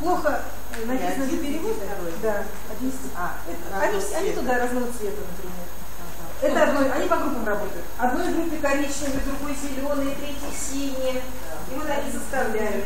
Плохо э, написано для перевода. Да, стиль. а, Это- они, они туда разного цвета, например. Ага. Это одной, они по группам работают. Одной группе коричневый, другой зеленый, третий синий. И вот они составляют.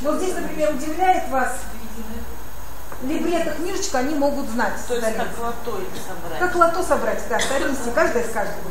Вот здесь, например, удивляет вас либретто, книжечку, они могут знать. То есть как лото собрать. Как лото собрать, да, старинности, каждая с каждым.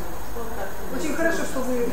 Очень хорошо, что вы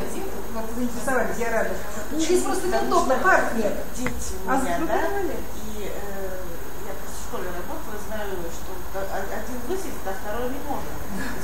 заинтересовались, я рада. Здесь просто неудобно, карт нет. Дети у А меня, да, и э, я просто в школе работала, знаю, что о- один высидит, а второй не может.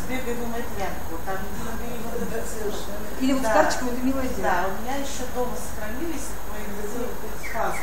Сбегай думает янку, там это. Или вот карточкой вот милое дело. Да, у меня еще дома сохранились эти пазлы.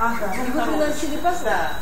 Ага. Ну, И вы приносили пазлы? Да.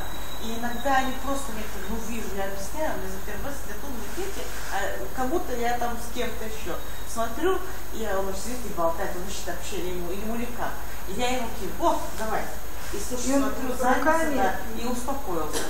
И иногда они просто мне говорят, ну вижу, я объясняю, мне за первый раз умные дети, а кому-то я там с кем-то еще. Смотрю, и он сидит и болтает, он ищет общение ему, ему никак. И я ему кину, о, давай. И слушай, И смотрю, занялся, да, и успокоился.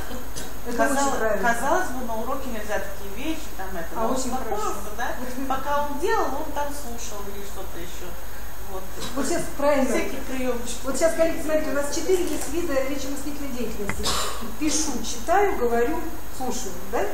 Это Казалось, казалось бы, на уроке нельзя такие вещи, там это, А но очень успокоился, да? Пока он делал, он там слушал или что-то еще. Вот. Вот сейчас правильно. Всякие приемчики. Вот сейчас, коллеги, смотрите, у нас четыре есть вида речи-мыслительной деятельности. Пишу, читаю, говорю, слушаю, да?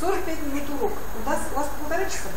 45 минут урок. У вас, у вас полтора часа?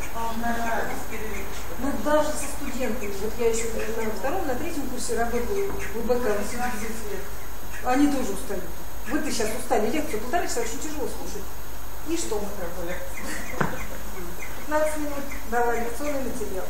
Ну, даже со студентами, вот я еще на втором, на третьем курсе работаю в ВБК. Они тоже устают. Вы-то сейчас устали, лекцию полтора часа очень тяжело слушать. И что? 15 минут давай лекционный материал.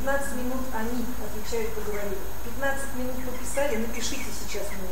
15 минут они отвечают, поговорили. 15 минут пописали, напишите сейчас мне.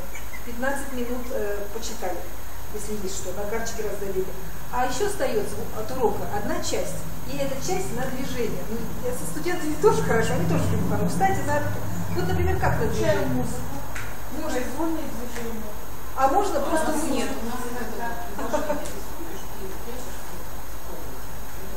15 минут э, почитали, если есть что, на карточке раздавили. А еще остается от урока одна часть. И эта часть на движение. Ну, со студентами тоже хорошо, они тоже любят помочь. Кстати, за... вот, например, как на движение? музыку. Может. Произвольные движения. А можно просто нас вынести? нет, у нас это предложение рисуешь и пишешь,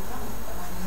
там они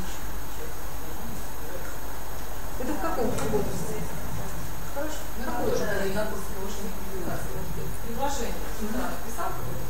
ищут. Каком возрасте? Хорошо. Ну, иногда повышение квалификации. Приглашение с утра написал какое-то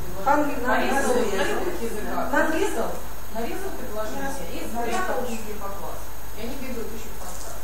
Нарезал? Нарезал предложение и спрятал везде по классу. И они бегают еще контакт.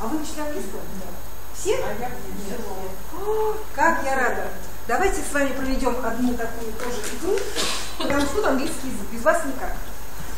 А вы учили английском? Все? А я О, Как я рада. Давайте с вами проведем одну такую тоже игру, потому что английский язык, без вас никак.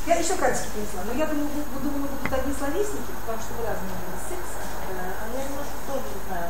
Я еще карточки принесла, но я думаю, вы, вы думали, будут одни словесники, потому что вы разные были. Секс. А я немножко тоже знаю.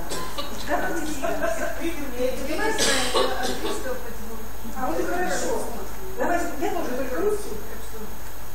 А вот и хорошо. Давайте, я тоже только русский.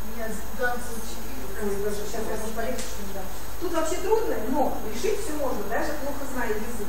Меня Ой, боже, сейчас я вам полегче что-нибудь дам. Тут вообще трудно, но решить все можно, даже плохо зная язык.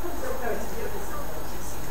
Ну, давайте,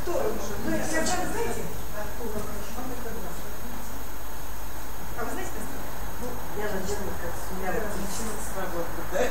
Кто? Ну, я сами знаете? А вы знаете, Ну, я, наверное, как с меня вот девчонок свободна, да?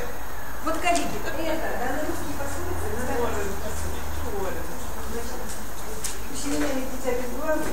Вот, коллеги, это, да, на русский пословицы, теория. ущемление дитя без глаза.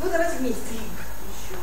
Ну, давайте вместе. Еще.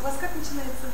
У вас как начинается?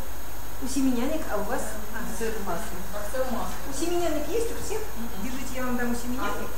У семеняник, а у вас? А, Сыр масло. Коктейль масло. У семеняник есть у всех? Держите, я вам дам у семеняник.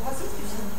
У вас есть у семеняник?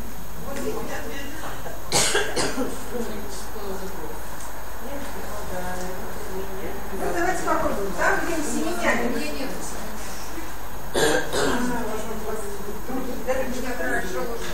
Ну, давайте попробуем. Там, где у семеняник. Мне нет.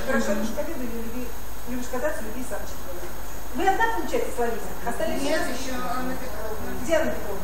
Хорошо, победу, люби, любишь кататься, люби сам Вы одна, получается, Слависа? Остальные Нет, еще Анна Петровна. Где Анна Петровна?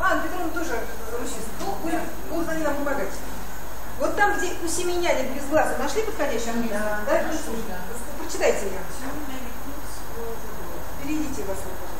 А, Анна Петровна тоже русист. Ну, будем, будут они нам помогать. Вот там, где у семеняник без глаза, нашли подходящий английский? Да, да? нашли, да. Прочитайте ее. Переведите его, пожалуйста.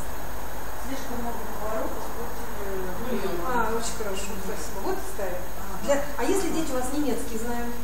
Слишком много поворотов, испортили А, очень хорошо, спасибо. Вот ставят. Для... А если дети у вас немецкий знают?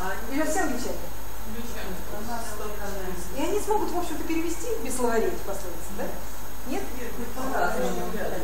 А Или все англичане? И они смогут, в общем-то, перевести без словарей эти пословицы, да? Нет?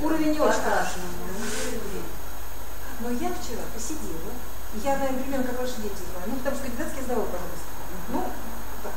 Уровень не очень хороший. Но я вчера посидела, я знаю примерно, как ваши дети знают. Ну, потому что кандидатский сдавал, пожалуйста. Ну, так.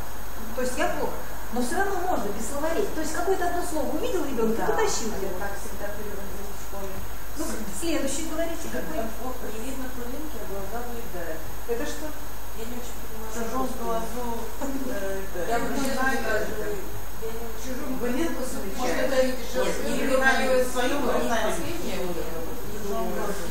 То есть я плохо. Но все равно можно без словарей. То есть какое-то одно слово увидел ребенка, Да. потащил его. Так всегда переводили в школе. Ну, следующий говорите, какой? Не видно пылинки, а глаза выедают. Это что? Я не очень понимаю. Чужом глазу это, Я не знаю, Я не очень Чужую былинку Может, это не переваривает свою, мы знаем. Последнее чужом глазу.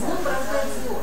Зло порождает зло.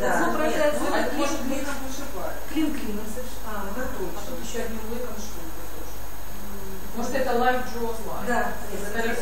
Да. Зло порождает зло. это может вышибает. Клин клином совершенно. А, ну, А точно. тут еще одним лыком тоже. Может, это life draws life. Да. Это.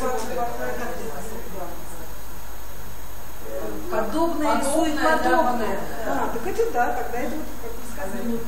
Подобное рисует Подобное, да. А, так это да, тогда это вот как вы А сказали.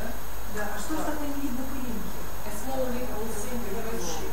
да? Да, а что ж такое не видно пылинки? Ship.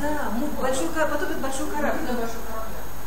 Да, большой, ка- потопит большой корабль.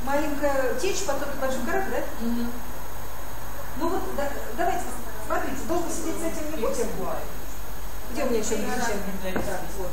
Маленькая течь потопит большой корабль, да? Ну вот, да- давайте, смотрите, долго сидеть с этим не будем. Где у меня еще вот.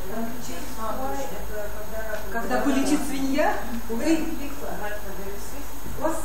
Это когда... Когда полетит свинья, вы... У вас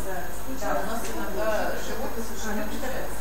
Да, у нас иногда животные совершенно отличаются.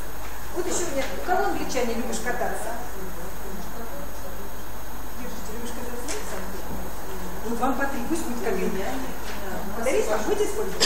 Вот еще у меня, у кого англичане любишь кататься? Держите, любишь кататься? Вот вам по три, пусть будет кабинка. Подарить вам, будете использовать?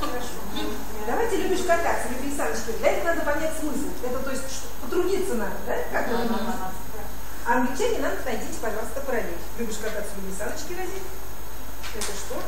Хорошо. Давайте любишь кататься, любые саночки. Для этого надо понять смысл. Это то есть потрудиться надо, да? Как вы Ага. А англичане надо найдите, пожалуйста, параллель. Любишь кататься, любые саночки возить? Это что?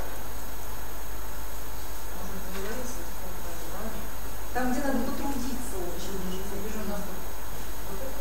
Там, где надо потрудиться очень. Я вижу, у нас тут вот это.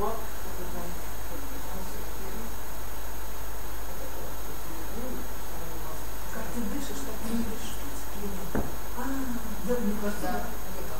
Вот. Как ты дышишь, так не дышишь. А, да, мне Да, кажется. вот это.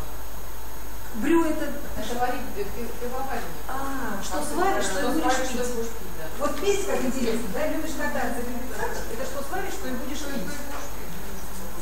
Брю это... Это варить э, пи- пивоварение. А, что сваришь, что и будешь сваришь, что и пить. будешь пить, да. Вот пить, как интересно, да? Любишь кататься, любишь кататься. Это что сваришь, что и будешь пить.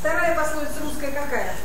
Вторая пословица русская какая?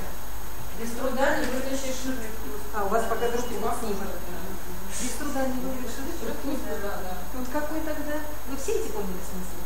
Без труда не вытащишь рыбу. А, у вас пока друг вот с ним. Без труда не вырвешь рыбу. Да, да. Вот какой тогда? Вы все эти поняли смысл?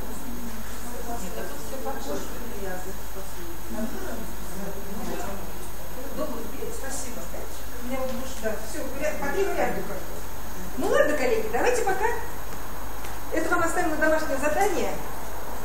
Нет, это все похоже. Добрый день, спасибо. У меня вот душ, да, все, по три варианта как бы. Ну ладно, коллеги, давайте пока. Это вам оставим на домашнее задание,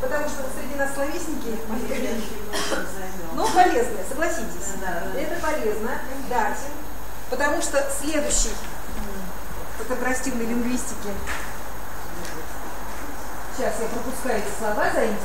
потому что среди нас словесники, мои коллеги. Но полезное, согласитесь. Да, да. Это полезно, да. Потому что следующий м, по корпоративной лингвистике. Сейчас я пропускаю эти слова заимствованные.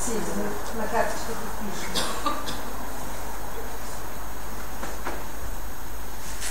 Все эти мы на карточке тут пишем.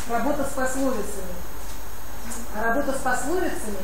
Работа с пословицами. А работа с пословицами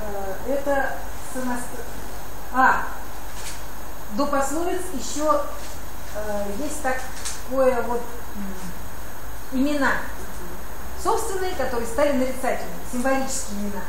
э, это самост- А, до пословиц еще э, есть такое вот имена. Собственные, которые стали нарицательными, символические имена.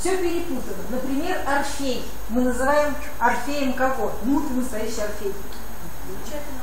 Все перепутано. Например, Орфей. Мы называем Орфеем кого? Ну, ты настоящий Орфей.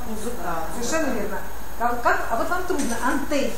Музыкант. Совершенно верно. Как, как- а вот вам трудно. Антей.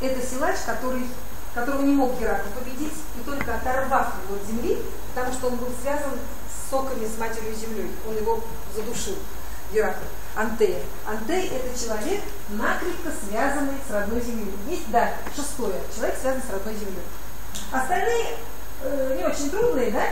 Это силач, который, которого не мог Геракл победить, и только оторвав его от земли, потому что он был связан с соками с матерью землей. Он его задушил, Геракл. Антея. Антей – это человек, накрепко связанный с родной землей. Есть, да, шестое. Человек связан с родной землей. Остальные э, не очень трудные, да?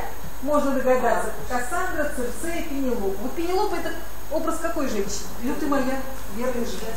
Можно догадаться. Кассандра, Церцея, Пенелопа. Вот Пенелопа это образ какой женщины? Ну моя верная жена.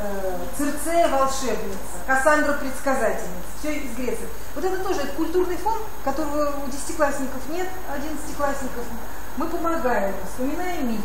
Э, волшебница, Кассандра предсказательница. Все из Греции. Вот это тоже это культурный фон, которого у десятиклассников нет, а одиннадцатиклассников. Мы помогаем, вспоминаем мифы.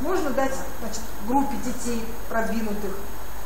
Можно дать значит, группе детей продвинутых,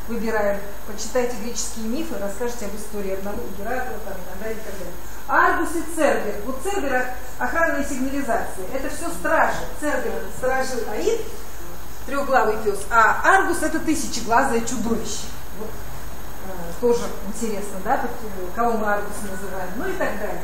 выбираем, почитайте греческие мифы, расскажите об истории одного Геракла там, и так далее, и так далее. Аргус и Цербер. Вот Цербер – охранная сигнализация. Это все стражи. Цербер – сторожил Аид, трехглавый пес, а Аргус – это тысячеглазое чудовище. Вот, э, тоже интересно, да, под- э, кого мы Аргус называем, ну и так далее.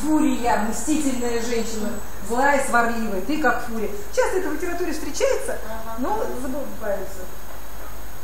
Фурия, мстительная женщина, злая, сварливая, ты как фурия. Часто это в литературе встречается, но забывается.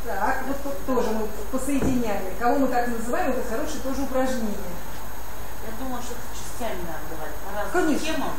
Так, вот тут тоже мы посоединяли. Кого мы так называем, это хорошее тоже упражнение. Я думаю, что это частями надо давать по разным Конечно. темам.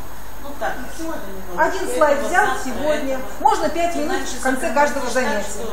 Ну так, сегодня немного. Один слайд взял завтра сегодня. этого. Можно пять минут в конце каждого занятия.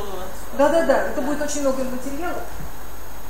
Да-да-да, это будет очень много материала.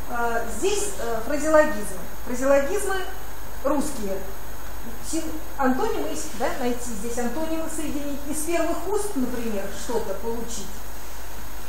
А, Здесь э, фразеологизмы. Фразеологизмы русские. Антонимы да, найти здесь антонимы соединить. Из первых уст, например, что-то получить.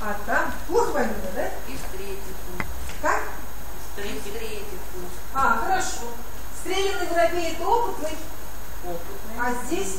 А там плохо понятно, да? И в третий пункт. Как? И в третий пункт. А, хорошо. Стрелянный воробей это опытный, Опытный. а здесь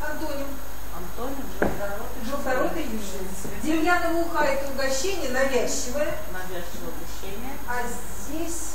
антоним. Антонин, желторотый. Желторотый южный. Демьяново уха это угощение навязчивое, Навязчивое угощение. а здесь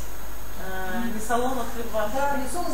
Э, не солоно хлеба. да, не солоно,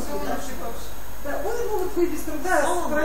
да. Вот и могут вы без труда солоно?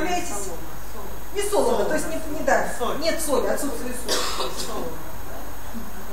Не солоно, то есть не, не да, Соль. нет соли. Солоно. Солоно.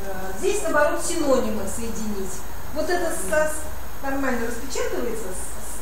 Э, Здесь, наоборот, синонимы соединить. Вот это сос нормально распечатывается,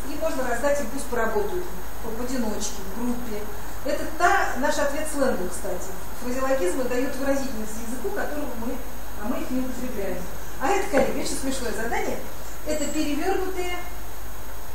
и можно раздать им, пусть поработают в одиночке, в группе. Это та, наш ответ сленгу, кстати. Фразеологизмы дают выразительность языку, которого мы, а мы их не употребляем. А это, коллеги, очень смешное задание. Это перевернутые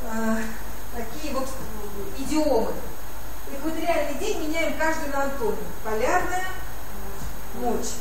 э, такие вот э, идиомы. Экваториальный день меняем каждый на антоним. Полярная, ночь.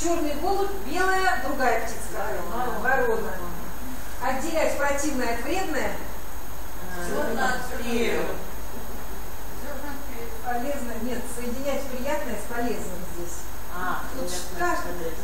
Черный голубь, белая, другая птица. Ворона. Отделять противное от вредное, полезно, нет, соединять приятное с полезным здесь. А, Тут каждый-.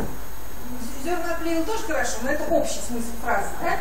Зерна отклеил тоже хорошо, но это общий смысл фразы, да?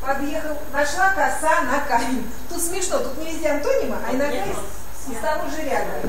Подъехал, нашла коса на камень. Тут смешно, тут не везде антонима, а иногда есть из того же ряда.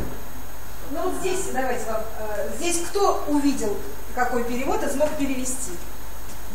Ну вот здесь, давайте вам, э, здесь кто увидел, какой перевод и смог перевести?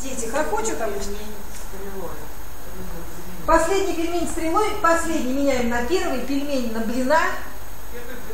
Дети хохочут обычно. Последний пельмень стрелой, последний меняем на первый, пельмень на блина,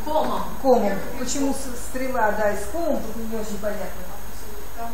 Комом. комом. Почему стрела, да, и с комом, тут не очень понятно. Там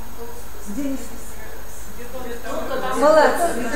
Молодцы.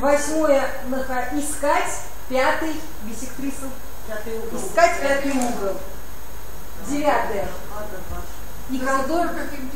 Восьмое искать, пятый бисектрису. Пятый угол. Искать пятый угол. Девятое. Николдор. Вашей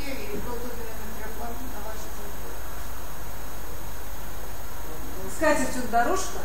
Скатертью дорожка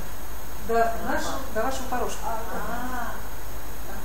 до нашего, до вашего порожка.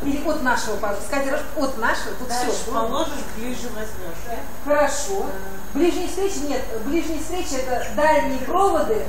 Или от нашего порожка. Скатерть от нашего, тут Дальше все. положишь, ближе возьмешь. Хорошо. Ближние встречи нет. Ближние встречи это дальние проводы.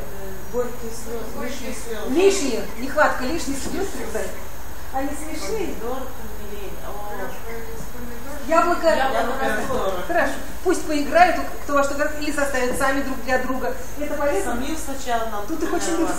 Горькие слезы. Лишние слезы. Лишние. Нехватка лишних слез, ребят. Они смешные. Помидор, помидорень. Яблоко. Хорошо. Пусть поиграют, кто во что говорит, или составят сами друг для друга. Это полезно. Самим сначала надо Тут их очень легко.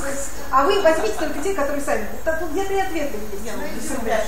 А вы возьмите только те, которые сами. Тут где-то и ответы есть. Не, ну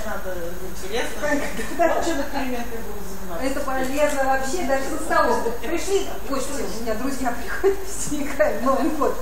надо интересно. Да. Вот чем эксперименты буду заниматься. Это полезно вообще даже за столом. Пришли гости, у меня друзья приходят, все играем, Новый год.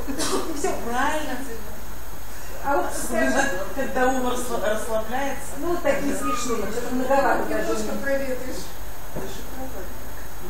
Все. Правильно. А вот скажи, Когда ум расслаб- расслабляется. ну вот такие смешные, что-то многовато. Немножко проветришь.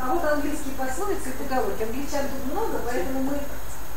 А вот английские пословицы и поговорки. Англичан тут много, поэтому мы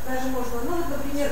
даже можно, ну вот, например,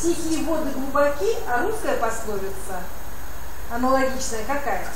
тихие воды глубоки, а русская пословица аналогичная какая?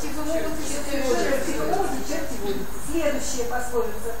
Тихо могут еще Черти водятся. Следующая пословица.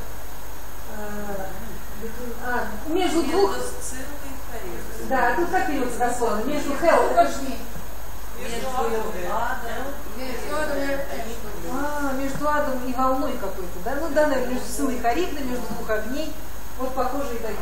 А, между двух... Да, тут как переводится дословно? Между. Важнее. Между А, между адом и волной какой-то, да? Ну да, наверное, между Сылой и Харибдой, между двух огней. Вот похожие такие.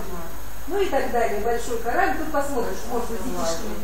Ну и так далее. Большой корабль. Тут посмотришь, можно с детишками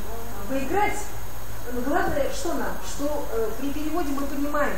поиграть. Но главное, что нам? Что э, при переводе мы понимаем,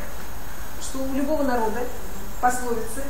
что у любого народа пословицы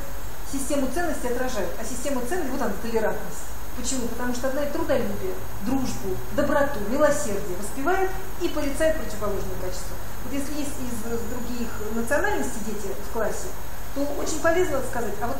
систему ценностей отражают. А система ценностей, вот она, толерантность. Почему? Потому что одна и трудолюбие, дружбу, доброту, милосердие воспевает и порицает противоположные качества. Вот если есть из других национальностей дети в классе, то очень полезно сказать, а вот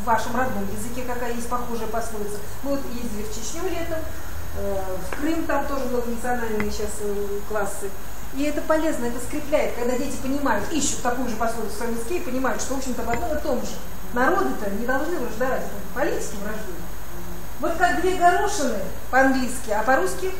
в вашем родном языке какая есть похожая пословица. Мы вот ездили в Чечню летом, э, в Крым, там тоже многонациональные сейчас э, классы. И это полезно, это скрепляет, когда дети понимают, ищут такую же пословицу в своем языке и понимают, что, в общем-то, в одном и том же. Народы-то не должны враждовать, это политики враждуют. Вот как две горошины по-английски, а по-русски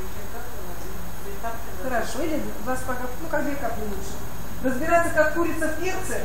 хорошо, или два пока, ну как две капли лучше. Разбираться, как курица в перце,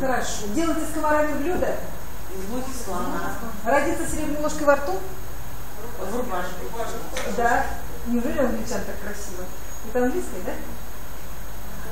хорошо. Делать из комарами блюдо, Из мухи слона. родиться серебряной ложкой во рту, В рубашке. да. Неужели англичан так красиво? Это английское, да?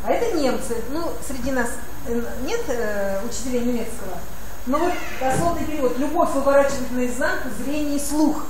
А это немцы. Ну, среди нас э, нет э, учителей немецкого. Ну вот дословный перевод. Любовь выворачивает наизнанку зрение и слух.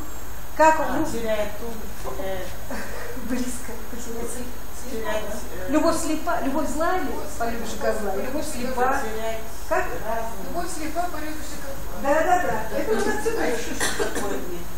Как А, в теряет ум, близко. теряет, э, Любовь слепа, любовь зла или полюбишь козла, любовь слепа. Как? Любовь слепа, полюбишь как Да, да, да. Это уже А отсюда. еще что такое есть?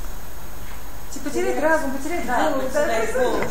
Типа потерять разум, потерять голову. да, потерять голову, да,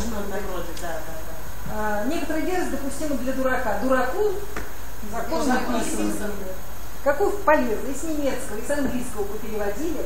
да, да. А, некоторые дерзость допустимы для дурака. Дураку закон написан. Каков полезный, из немецкого, из английского вы переводили.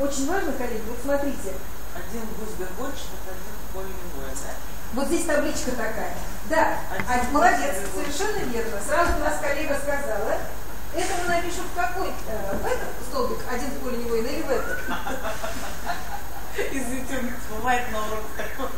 Очень важно, коллеги, вот смотрите, Один гусь горбольчик, один поле да? вот здесь табличка такая. Да, Один а, молодец, совершенно верно. Сразу у нас коллега сказала. Это мы напишем в какой? э, В этот столбик, один в поле невойный или в этот? Извините, у нас бывает на урок такое.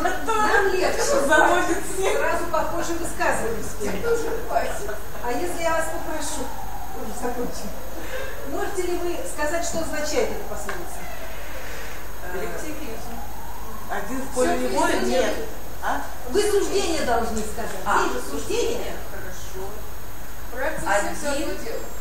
Нам легче. Заводит снег. Сразу похоже высказывались. Уже хватит. А если я вас попрошу, Ой, закончим. можете ли вы сказать, что означает эта пословица? Коллективизм. Один в поле не воин? Нет. А? Вы суждение должны сказать. А. Здесь же суждение. Хорошо. Один.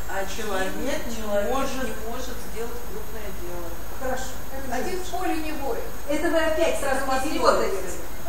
А Человек не человек может- не может сделать крупное дело. Хорошо. Один в поле не воин. Это вы опять сразу на перевод даете.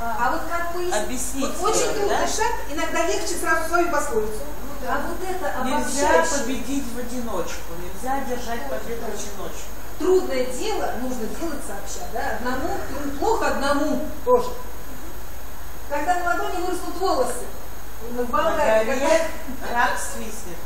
А вот как пояснить? Объяснить Вот очень трудный да? шаг, иногда легче сразу свою пословицу. А вот это Нельзя обобщающее. победить в одиночку, нельзя держать победу в одиночку. Трудное дело нужно делать сообща. Да? Одному плохо одному тоже. Когда на ладони вырастут волосы, когда- горе рак свистнет.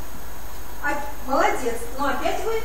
А, молодец. Но опять вы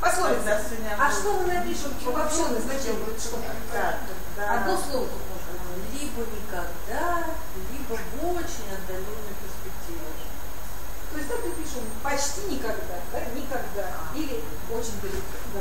пословица. Когда А будет- что мы напишем? Обобщенное значение. Вот что? Да, да. Одно слово можно. Либо никогда, либо в очень отдаленной перспективе. То есть так и пишем почти никогда, да, никогда, или очень далеко. Да.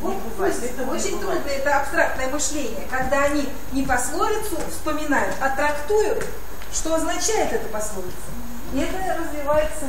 Вот бывает, это очень трудно, это абстрактное мышление, когда они не пословицу вспоминают, а трактуют, что означает эта пословица. И это развивается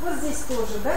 вот здесь тоже, да?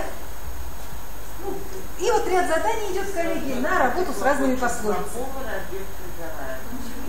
Ну, и вот ряд заданий идет, коллеги, на работу с разными пословицами.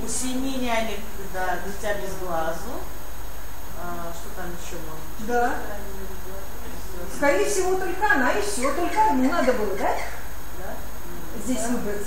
У семи нянек, да, дитя без глазу. А, что там еще может? Да. Скорее всего, только она и все, только одну надо было, да? Да? Здесь выбрать.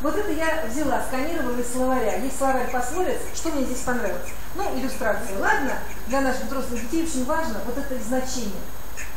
Вот это я взяла, сканировала из словаря. Есть словарь пословиц. Что мне здесь понравилось? Ну, иллюстрация. Ладно, для наших взрослых детей очень важно вот это значение.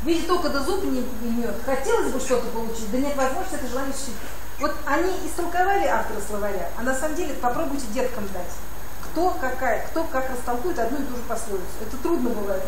Видите, только до зуб не имет. Хотелось бы что-то получить, да нет возможности это желание осуществить. Вот они истолковали авторы словаря, а на самом деле попробуйте деткам дать. Кто какая, кто как растолкует одну и ту же пословицу. Это трудно бывает.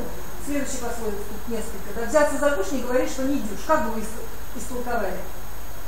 Следующая пословица тут несколько. Да, взяться за гуш не говори, что не идешь. Как бы вы ист- истолковали? Если взялся за Взялся,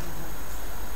дело, то доведи дело до конца.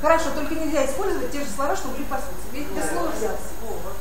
Хорошо, только нельзя использовать те же слова, что были по сути. Ведь слова взялся. Повар.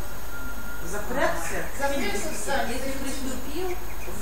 Запрягся. Запрягся. Если приступил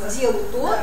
делу то.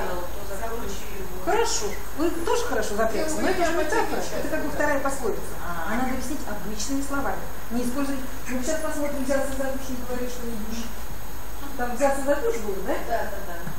Хорошо. Вы тоже хорошо запрягся, но это же метафора. Это как бы вторая пословица. А. Надо объяснить обычными словами. Не использовать. Ну, сейчас посмотрим, взялся за гуш, не говори, что не будешь. Там взяться за гуш было, да? Да, да, да.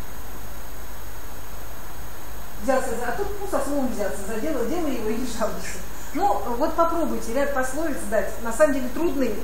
Взялся за, а тут ну, со словом взяться за дело, делай его и не жалуйся. Ну, вот попробуйте ряд пословиц дать. На самом деле трудный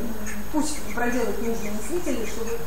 путь проделать нужно мыслителей, чтобы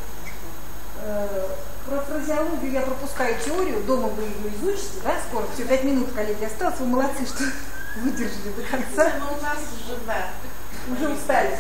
э, про фразеологию я пропускаю теорию, дома вы ее изучите, да, скоро, все, пять минут, коллеги, осталось, вы молодцы, что выдержали до конца. Ну, у нас уже, да. Уже устали.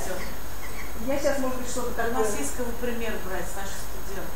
Я сейчас, может быть, что-то У такое. нас есть кого пример брать с наших студентов.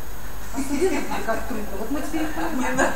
А студентам как трудно. Вот мы теперь их понимаем. Мы уже начинаем по типу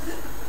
вести себя.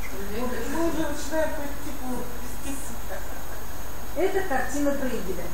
Это картина Брейгеля.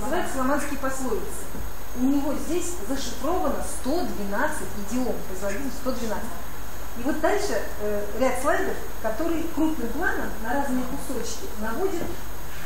Называется «Фламандские пословицы». У него здесь зашифровано 112 идиом, производительность 112. И вот дальше э, ряд слайдов, которые крупным планом на разные кусочки наводят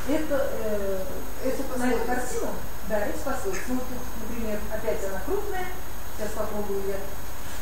это, э, эту, на эту картину, да, эти пословицы. Ну, вот например, опять она крупная, сейчас попробую я.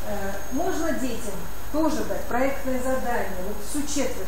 Э, можно детям тоже дать проектное задание, вот всю четверть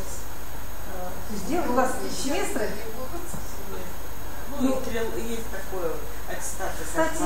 э, сделать. У вас семестры, Ну, и трил- есть такое аттестация Кстати,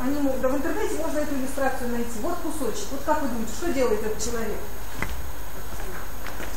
они могут, да в интернете можно эту иллюстрацию найти. Вот кусочек. Вот как вы думаете, что делает этот человек?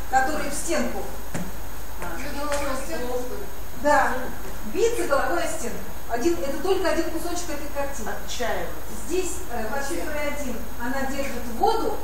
Который в стенку. Ли? Да, биться головой о стенку. Один, это только один кусочек этой картины. Отчаиваться. Здесь э, цифрой один она держит воду,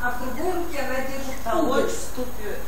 а в другой руке она держит Толочь в ступе,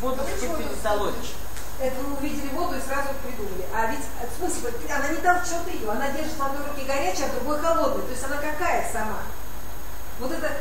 воду в ступе не толочь. Это вы увидели воду и сразу придумали. А ведь, э, в смысле, она не толчет ее, она держит в одной руке горячей, а в другой холодной. То есть она какая сама? Вот это,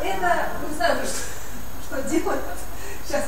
это, не знаю, что, что делать. Сейчас.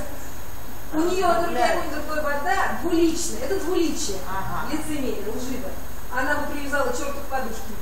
У нее руке огонь, другой вода, двуличная. Это двуличие. Ага. Лицемерие, лживо. Она бы привязала черту к подушке.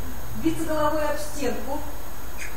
Биться головой об стенку.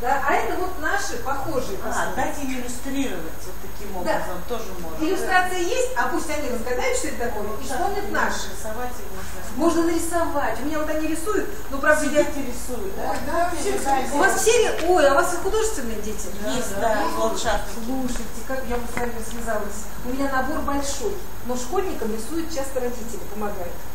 Да? А это вот наши похожие. А, пословицы. дать им иллюстрировать вот таким Да. образом тоже можно. Иллюстрация есть, а пусть они разгадают, что это такое, и вспомнят наши. Рисовать и можно. Можно нарисовать. У меня вот они рисуют, но правда я... Сидите рисуют, да? Ой, да, вообще Да, У вас все... Ой, а у вас и художественные дети? Есть, да, ландшафт. Слушайте, как я бы с вами связалась. У меня набор большой, но школьникам рисуют часто родители, помогают.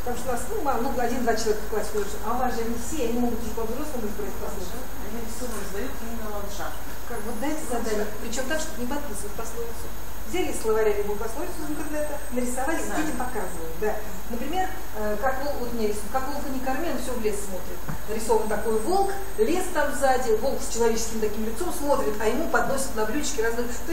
Потому что у нас, ну, ну, один-два человека в классе ходят, а у вас же они все, они могут уже по-взрослому избрать пословицу. Они рисунок сдают именно ландшафт. Как вот дайте задание, причем так, чтобы не подписывать пословицу. Взяли из словаря любую пословицу из интернета, нарисовали, Сами. детям показывают. Да. Например, э, как волк, вот мне рисуют, как волка не корми, он все в лес смотрит. Нарисован такой волк, лес там сзади, волк с человеческим таким лицом смотрит, а ему подносят на блюдечке разных. То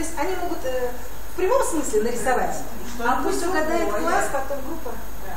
есть они могут э, в прямом смысле нарисовать, Что а пусть угадает класс, потом группа.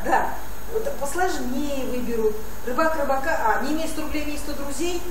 Да. Да. Вот посложнее выберут. Рыбак рыбака, а, не имея 100 рублей, имея 100 друзей,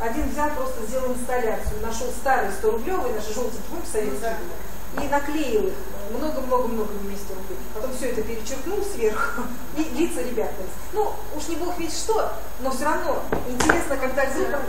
один взял, просто сделал инсталляцию, нашел старый 100 рублевый, наши желтые, помните, советские, и наклеил их, много-много-много не 100 рублей. Потом все это перечеркнул сверху, и лица ребят. Ну, уж не бог ведь что, но все равно интересно, когда группа...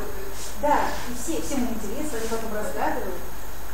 Да, и все, всем интересно, они потом разгадывают.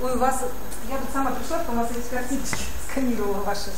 Ой, у вас, я бы сама пришла, потом у вас эти картиночки сканировала ваши.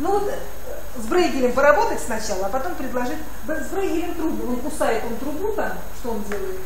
Ну вот э, с Брейгелем поработать сначала, а потом предложить. С Брейгелем трубу, он кусает он трубу там, что он делает?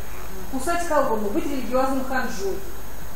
Кусать колонну, быть религиозным ханжой.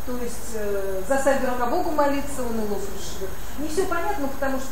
То есть э, заставить дурака Богу молиться, он и лов решил. Не все понятно, потому что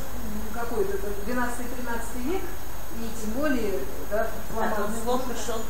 какой-то это 12-13 век, и тем более, да, А он он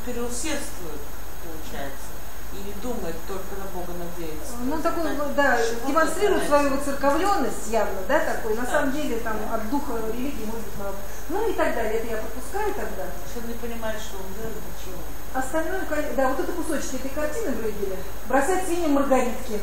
переусердствует, получается. И не думает только на Бога надеяться. Ну, такой, Так, да, демонстрирует свою воцерковленность явно, да, такой. На Да. самом деле, там, от духа религии может быть мало. Ну и так далее. Это я пропускаю тогда. Что он не понимает, что он делает, для чего. Остальное, да, вот это кусочки этой картины Брейгеля. Бросать свиньям маргаритки.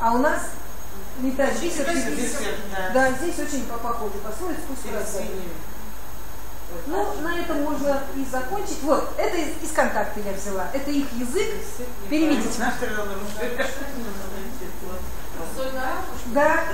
А у нас Бисер, бисер. бисер, да. Да, здесь очень по- похоже. Пословиц пусть Перед бросают. свиньями. Ой, Ну, на этом можно и закончить. Вот, это из, из контакта я взяла. Это их язык. Переведите. Да,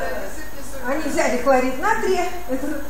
они взяли хлорид натрия, это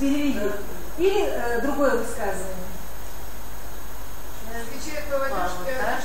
перевели. Или э, другое высказывание. По водичке, а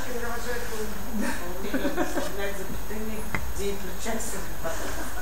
день ключаться.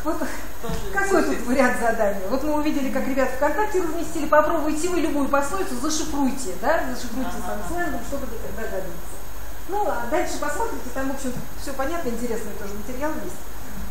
Вот Тоже какой тут вариант задания? Вот мы увидели, как ребята ВКонтакте разместили. Попробуйте вы любую пословицу, зашифруйте, да, зашифруйте Ага. сам сленгом, чтобы догадываться. Ну, а дальше посмотрите, там, в общем, все понятно, интересный тоже материал есть.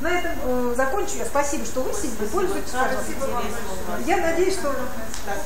На этом э, закончу я. Спасибо, что вы сидели, пользуйтесь, пожалуйста. Я надеюсь, что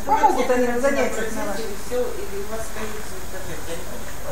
помогут они на занятиях на ваших.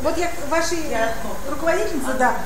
Вот я вашей руководительница, да.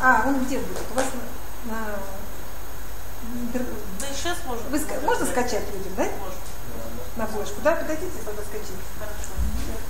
А, он где будет? У вас на, Да и сейчас можно. Вы ска- можно скачать людям, да? Можно. На флешку, да? Подойдите, тогда скачать. Хорошо.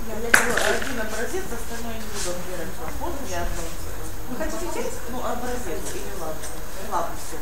Я, Я беру один образец, остальное не буду отбирать. Можно я взяла? Вы хотите взять? Ну, образец или ладно. Ладно, все.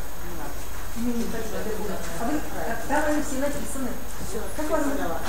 А вы, а, там они все написаны. Все, Как. Анжела,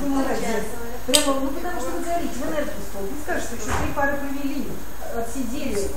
вы молодец. Прямо, ну потому что вы горите, вы энергию стол. Вы скажете, что еще три пары провели, отсидели.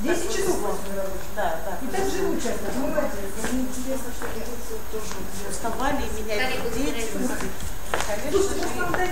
10 часов у вас. Да, да. И так живут часто. Молодец. Мне интересно, что все тоже. Уставали и менять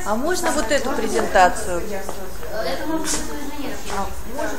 А можно вот эту презентацию? Это может быть инженер. Можете,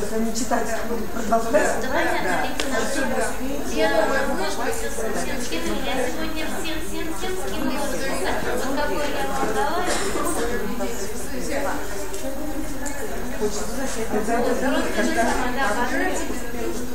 это они читать будут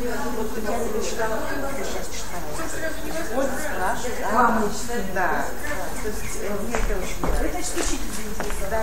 Да понятно, Я всем скинули, я. Вот я вам дала, вот то же самое, да. Вот. Да. То есть э, мне это очень Это нравится.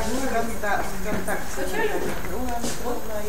в конта- в контакте. Ну,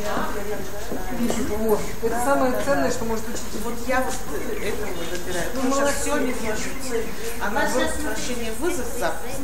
я читаю. Вот. Это самое ценное, что может учитель. Вот я вот этого выбираю. Потому что все не вложится. Она будет прощение вызов запросто.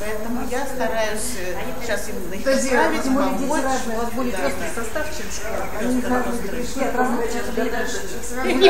Поэтому я стараюсь э, сейчас им их исправить, Тем более дети помочь. разные, у вас более Да, пестрый да. состав, чем школа. Они из разных пришли от разных Разные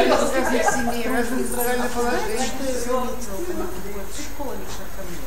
разных семей, разные положения. Что я заметила, школа лично ко мне,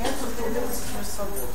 я контролирую свою свободу.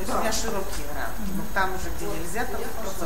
То есть у меня широкие рамки. Но там уже, где нельзя, там просто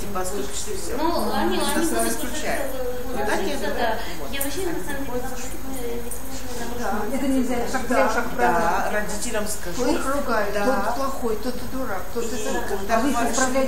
типа оступишься и все. Ну, они, они будут исключают. да, да. вот. Я вообще на самом деле потому что Это нельзя, шаг влево, шаг. Да, родителям скажу. их ругает, Да. тот плохой, тот и дурак, тот и это. Когда А вы их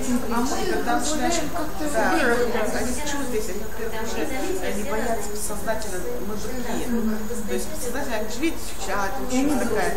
им А мы когда начинаешь как-то да, они чувствуют здесь, они уже они боятся сознательно, мы другие. То есть сознательно, они же видят, это ученица такая,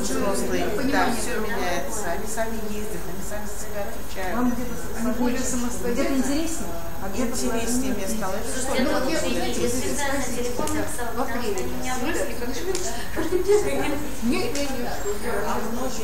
взрослые, да, все меняется, они сами ездят, они сами за себя отвечают. Вам где-то более где-то самостоятельные. интереснее, а где-то Интереснее мне стало. Ну вот я, знаете, вот если специально спросить телефон тебя написал,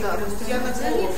А вот я на голову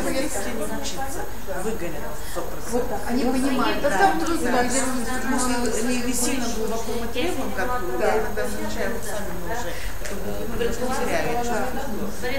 что если не учиться, выгонят 100%. вот так. Они понимают, да там трудно, Да. Если сильно глубоко мы требуем, как я иногда замечаю, вот сами мы уже это теряли чувство.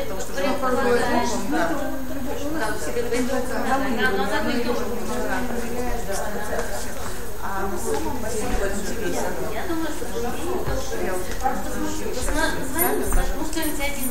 Потому что жалко помогаешь. да. Как себе говорить, надо, но она тоже А на самом деле интересно. Я думаю, что поведение тоже. Я вот Зна- Знаете, скажите один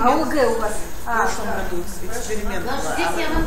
А ОГ у вас? в А, прошлом году эксперимент здесь я вам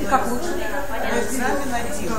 и как лучше? Экзамен один.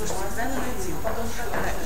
Экзамен один. А,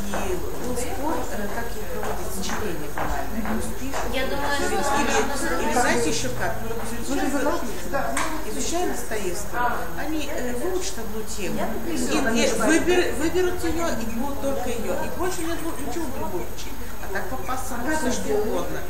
И был спор, э, как их проводить есть пишут. Я думаю, что Или, знаете еще как? Ну, допустим, изучают, Да. изучая Достоевского, они э, выучат одну тему, и, и выбер- выберут ее, и будут только ее, и больше не будут ничего другого учить. А так попасться все что угодно.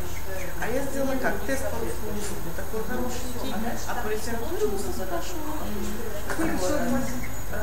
А я сделала как? Тест по русскому языку, такой хорошенький, а по литературе мы спрашивала. Вот.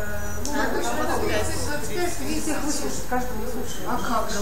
Ну, там опять 25 Всех выслушать, каждого выслушать. А как же?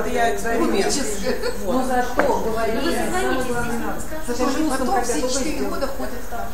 Это я эксперимент. Но зато говорили, самое главное Потом все только 4 сделать? года ходят там.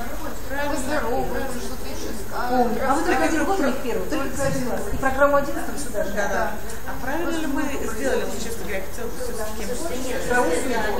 Поздороваются, что-то еще Помню. А вы скажут. только один год у них первый, только один класс. И программу 11 сюда же. Да. А правильно ли мы сделали, вот, честно говоря, хотела бы все-таки Нет, кем да,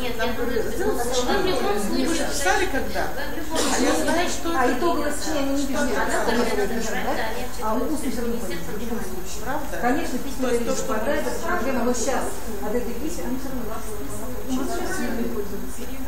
нет, это я думаю, вы в любом Вы же случае. писали когда? А я знаю, что А итоговое не. Она это да? да, нет, А устно все равно не правда. Конечно, то, не что хватает, это проблема, но сейчас от этой письма они все равно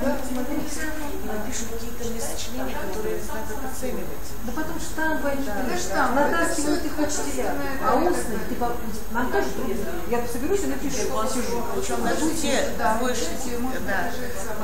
Да, посмотрите. Они пишут какие-то мне сочинения, которые как оценивать. Да потому что там, конечно, Да штамп, натаскивают это их учителя. А да. устный, типа, нам тоже трудно. Я соберусь и напишу, сижу. Причем даже те Да, вышли, можете, можно да,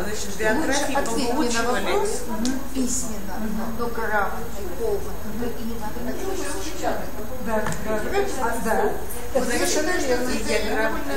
значит, биографии на вопрос письменно, но грамотно, полно. И не надо ничего учить. Да, да, а, да. Это совершенно верно. Я грамотно,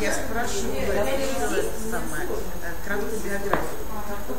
я спрашиваю, это самое, краткую биографию.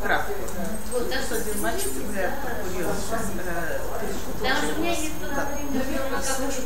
Краткую. Вот, что один мальчик, например, курил э, перепутал у меня есть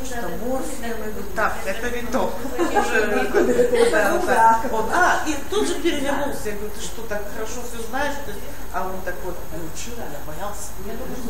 что морфия, так, это не то. А, и тут же перевернулся. Я говорю, ты что, так хорошо все знаешь? А он так вот, не учил, я боялся.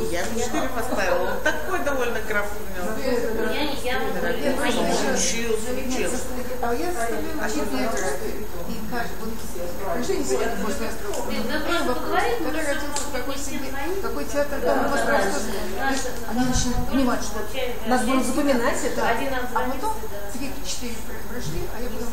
И я четыре поставила. Он такой довольно граф у него. Я, Он учился, учился. А я просто какой театр, там у вас наши- они начинают понимать, что Нас будут запоминать это. А потом звонится, три четыре прошли, а я потом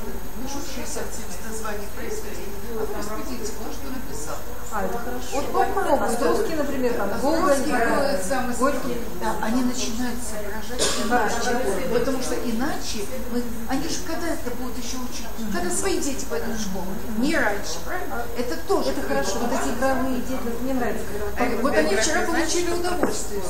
пишу 60-70 названий произведений. А произведите, вот что написал. А, это хорошо. Вот попробуй. Островский, например, там, Гоголь, да. Самый Горький. Да, они начинают соображать иначе. Потому что иначе мы, они же когда это будут еще учить? Когда свои дети пойдут в школу. Не раньше, правильно? Это тоже Это хорошо. Вот эти игровые дети, мне нравится. когда вот Э, Вот они вчера получили удовольствие.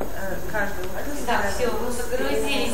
э, каждый собираем. все, вы загрузились,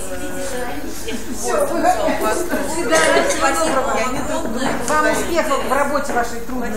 сидите, Все, вы Я думаю, Вам успехов в работе вашей трудной.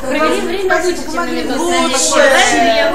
Провели время помогли. минуту Лучше. Я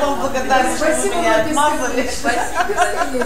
вам благодарна, Спасибо вам.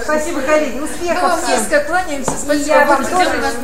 Спасибо, коллеги. Мы Успехов вам всем. низко кланяемся. Спасибо я вам вам. тоже. Вас.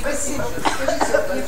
Спасибо.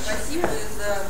Спасибо за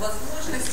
возможность.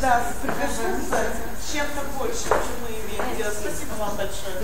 Да, с чем-то больше, чем мы имеем дело. Спасибо вам большое.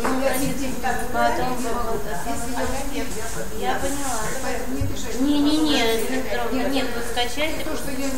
Потом вот, я поняла. Не-не-не, Дмитрий, нет, вы скачайте. То, что я не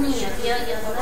не- Нет, я, я знаю.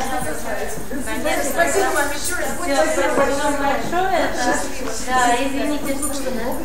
Спасибо вам еще раз. Спасибо вам большое. Это, да, извините,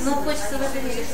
ну хочется в это верить.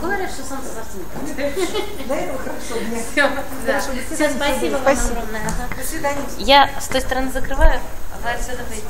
Говорят, что солнце совсем. До этого хорошо. Все, да. Спасибо Спасибо. огромное. До свидания. Я с той стороны закрываю, а вы отсюда выйдете.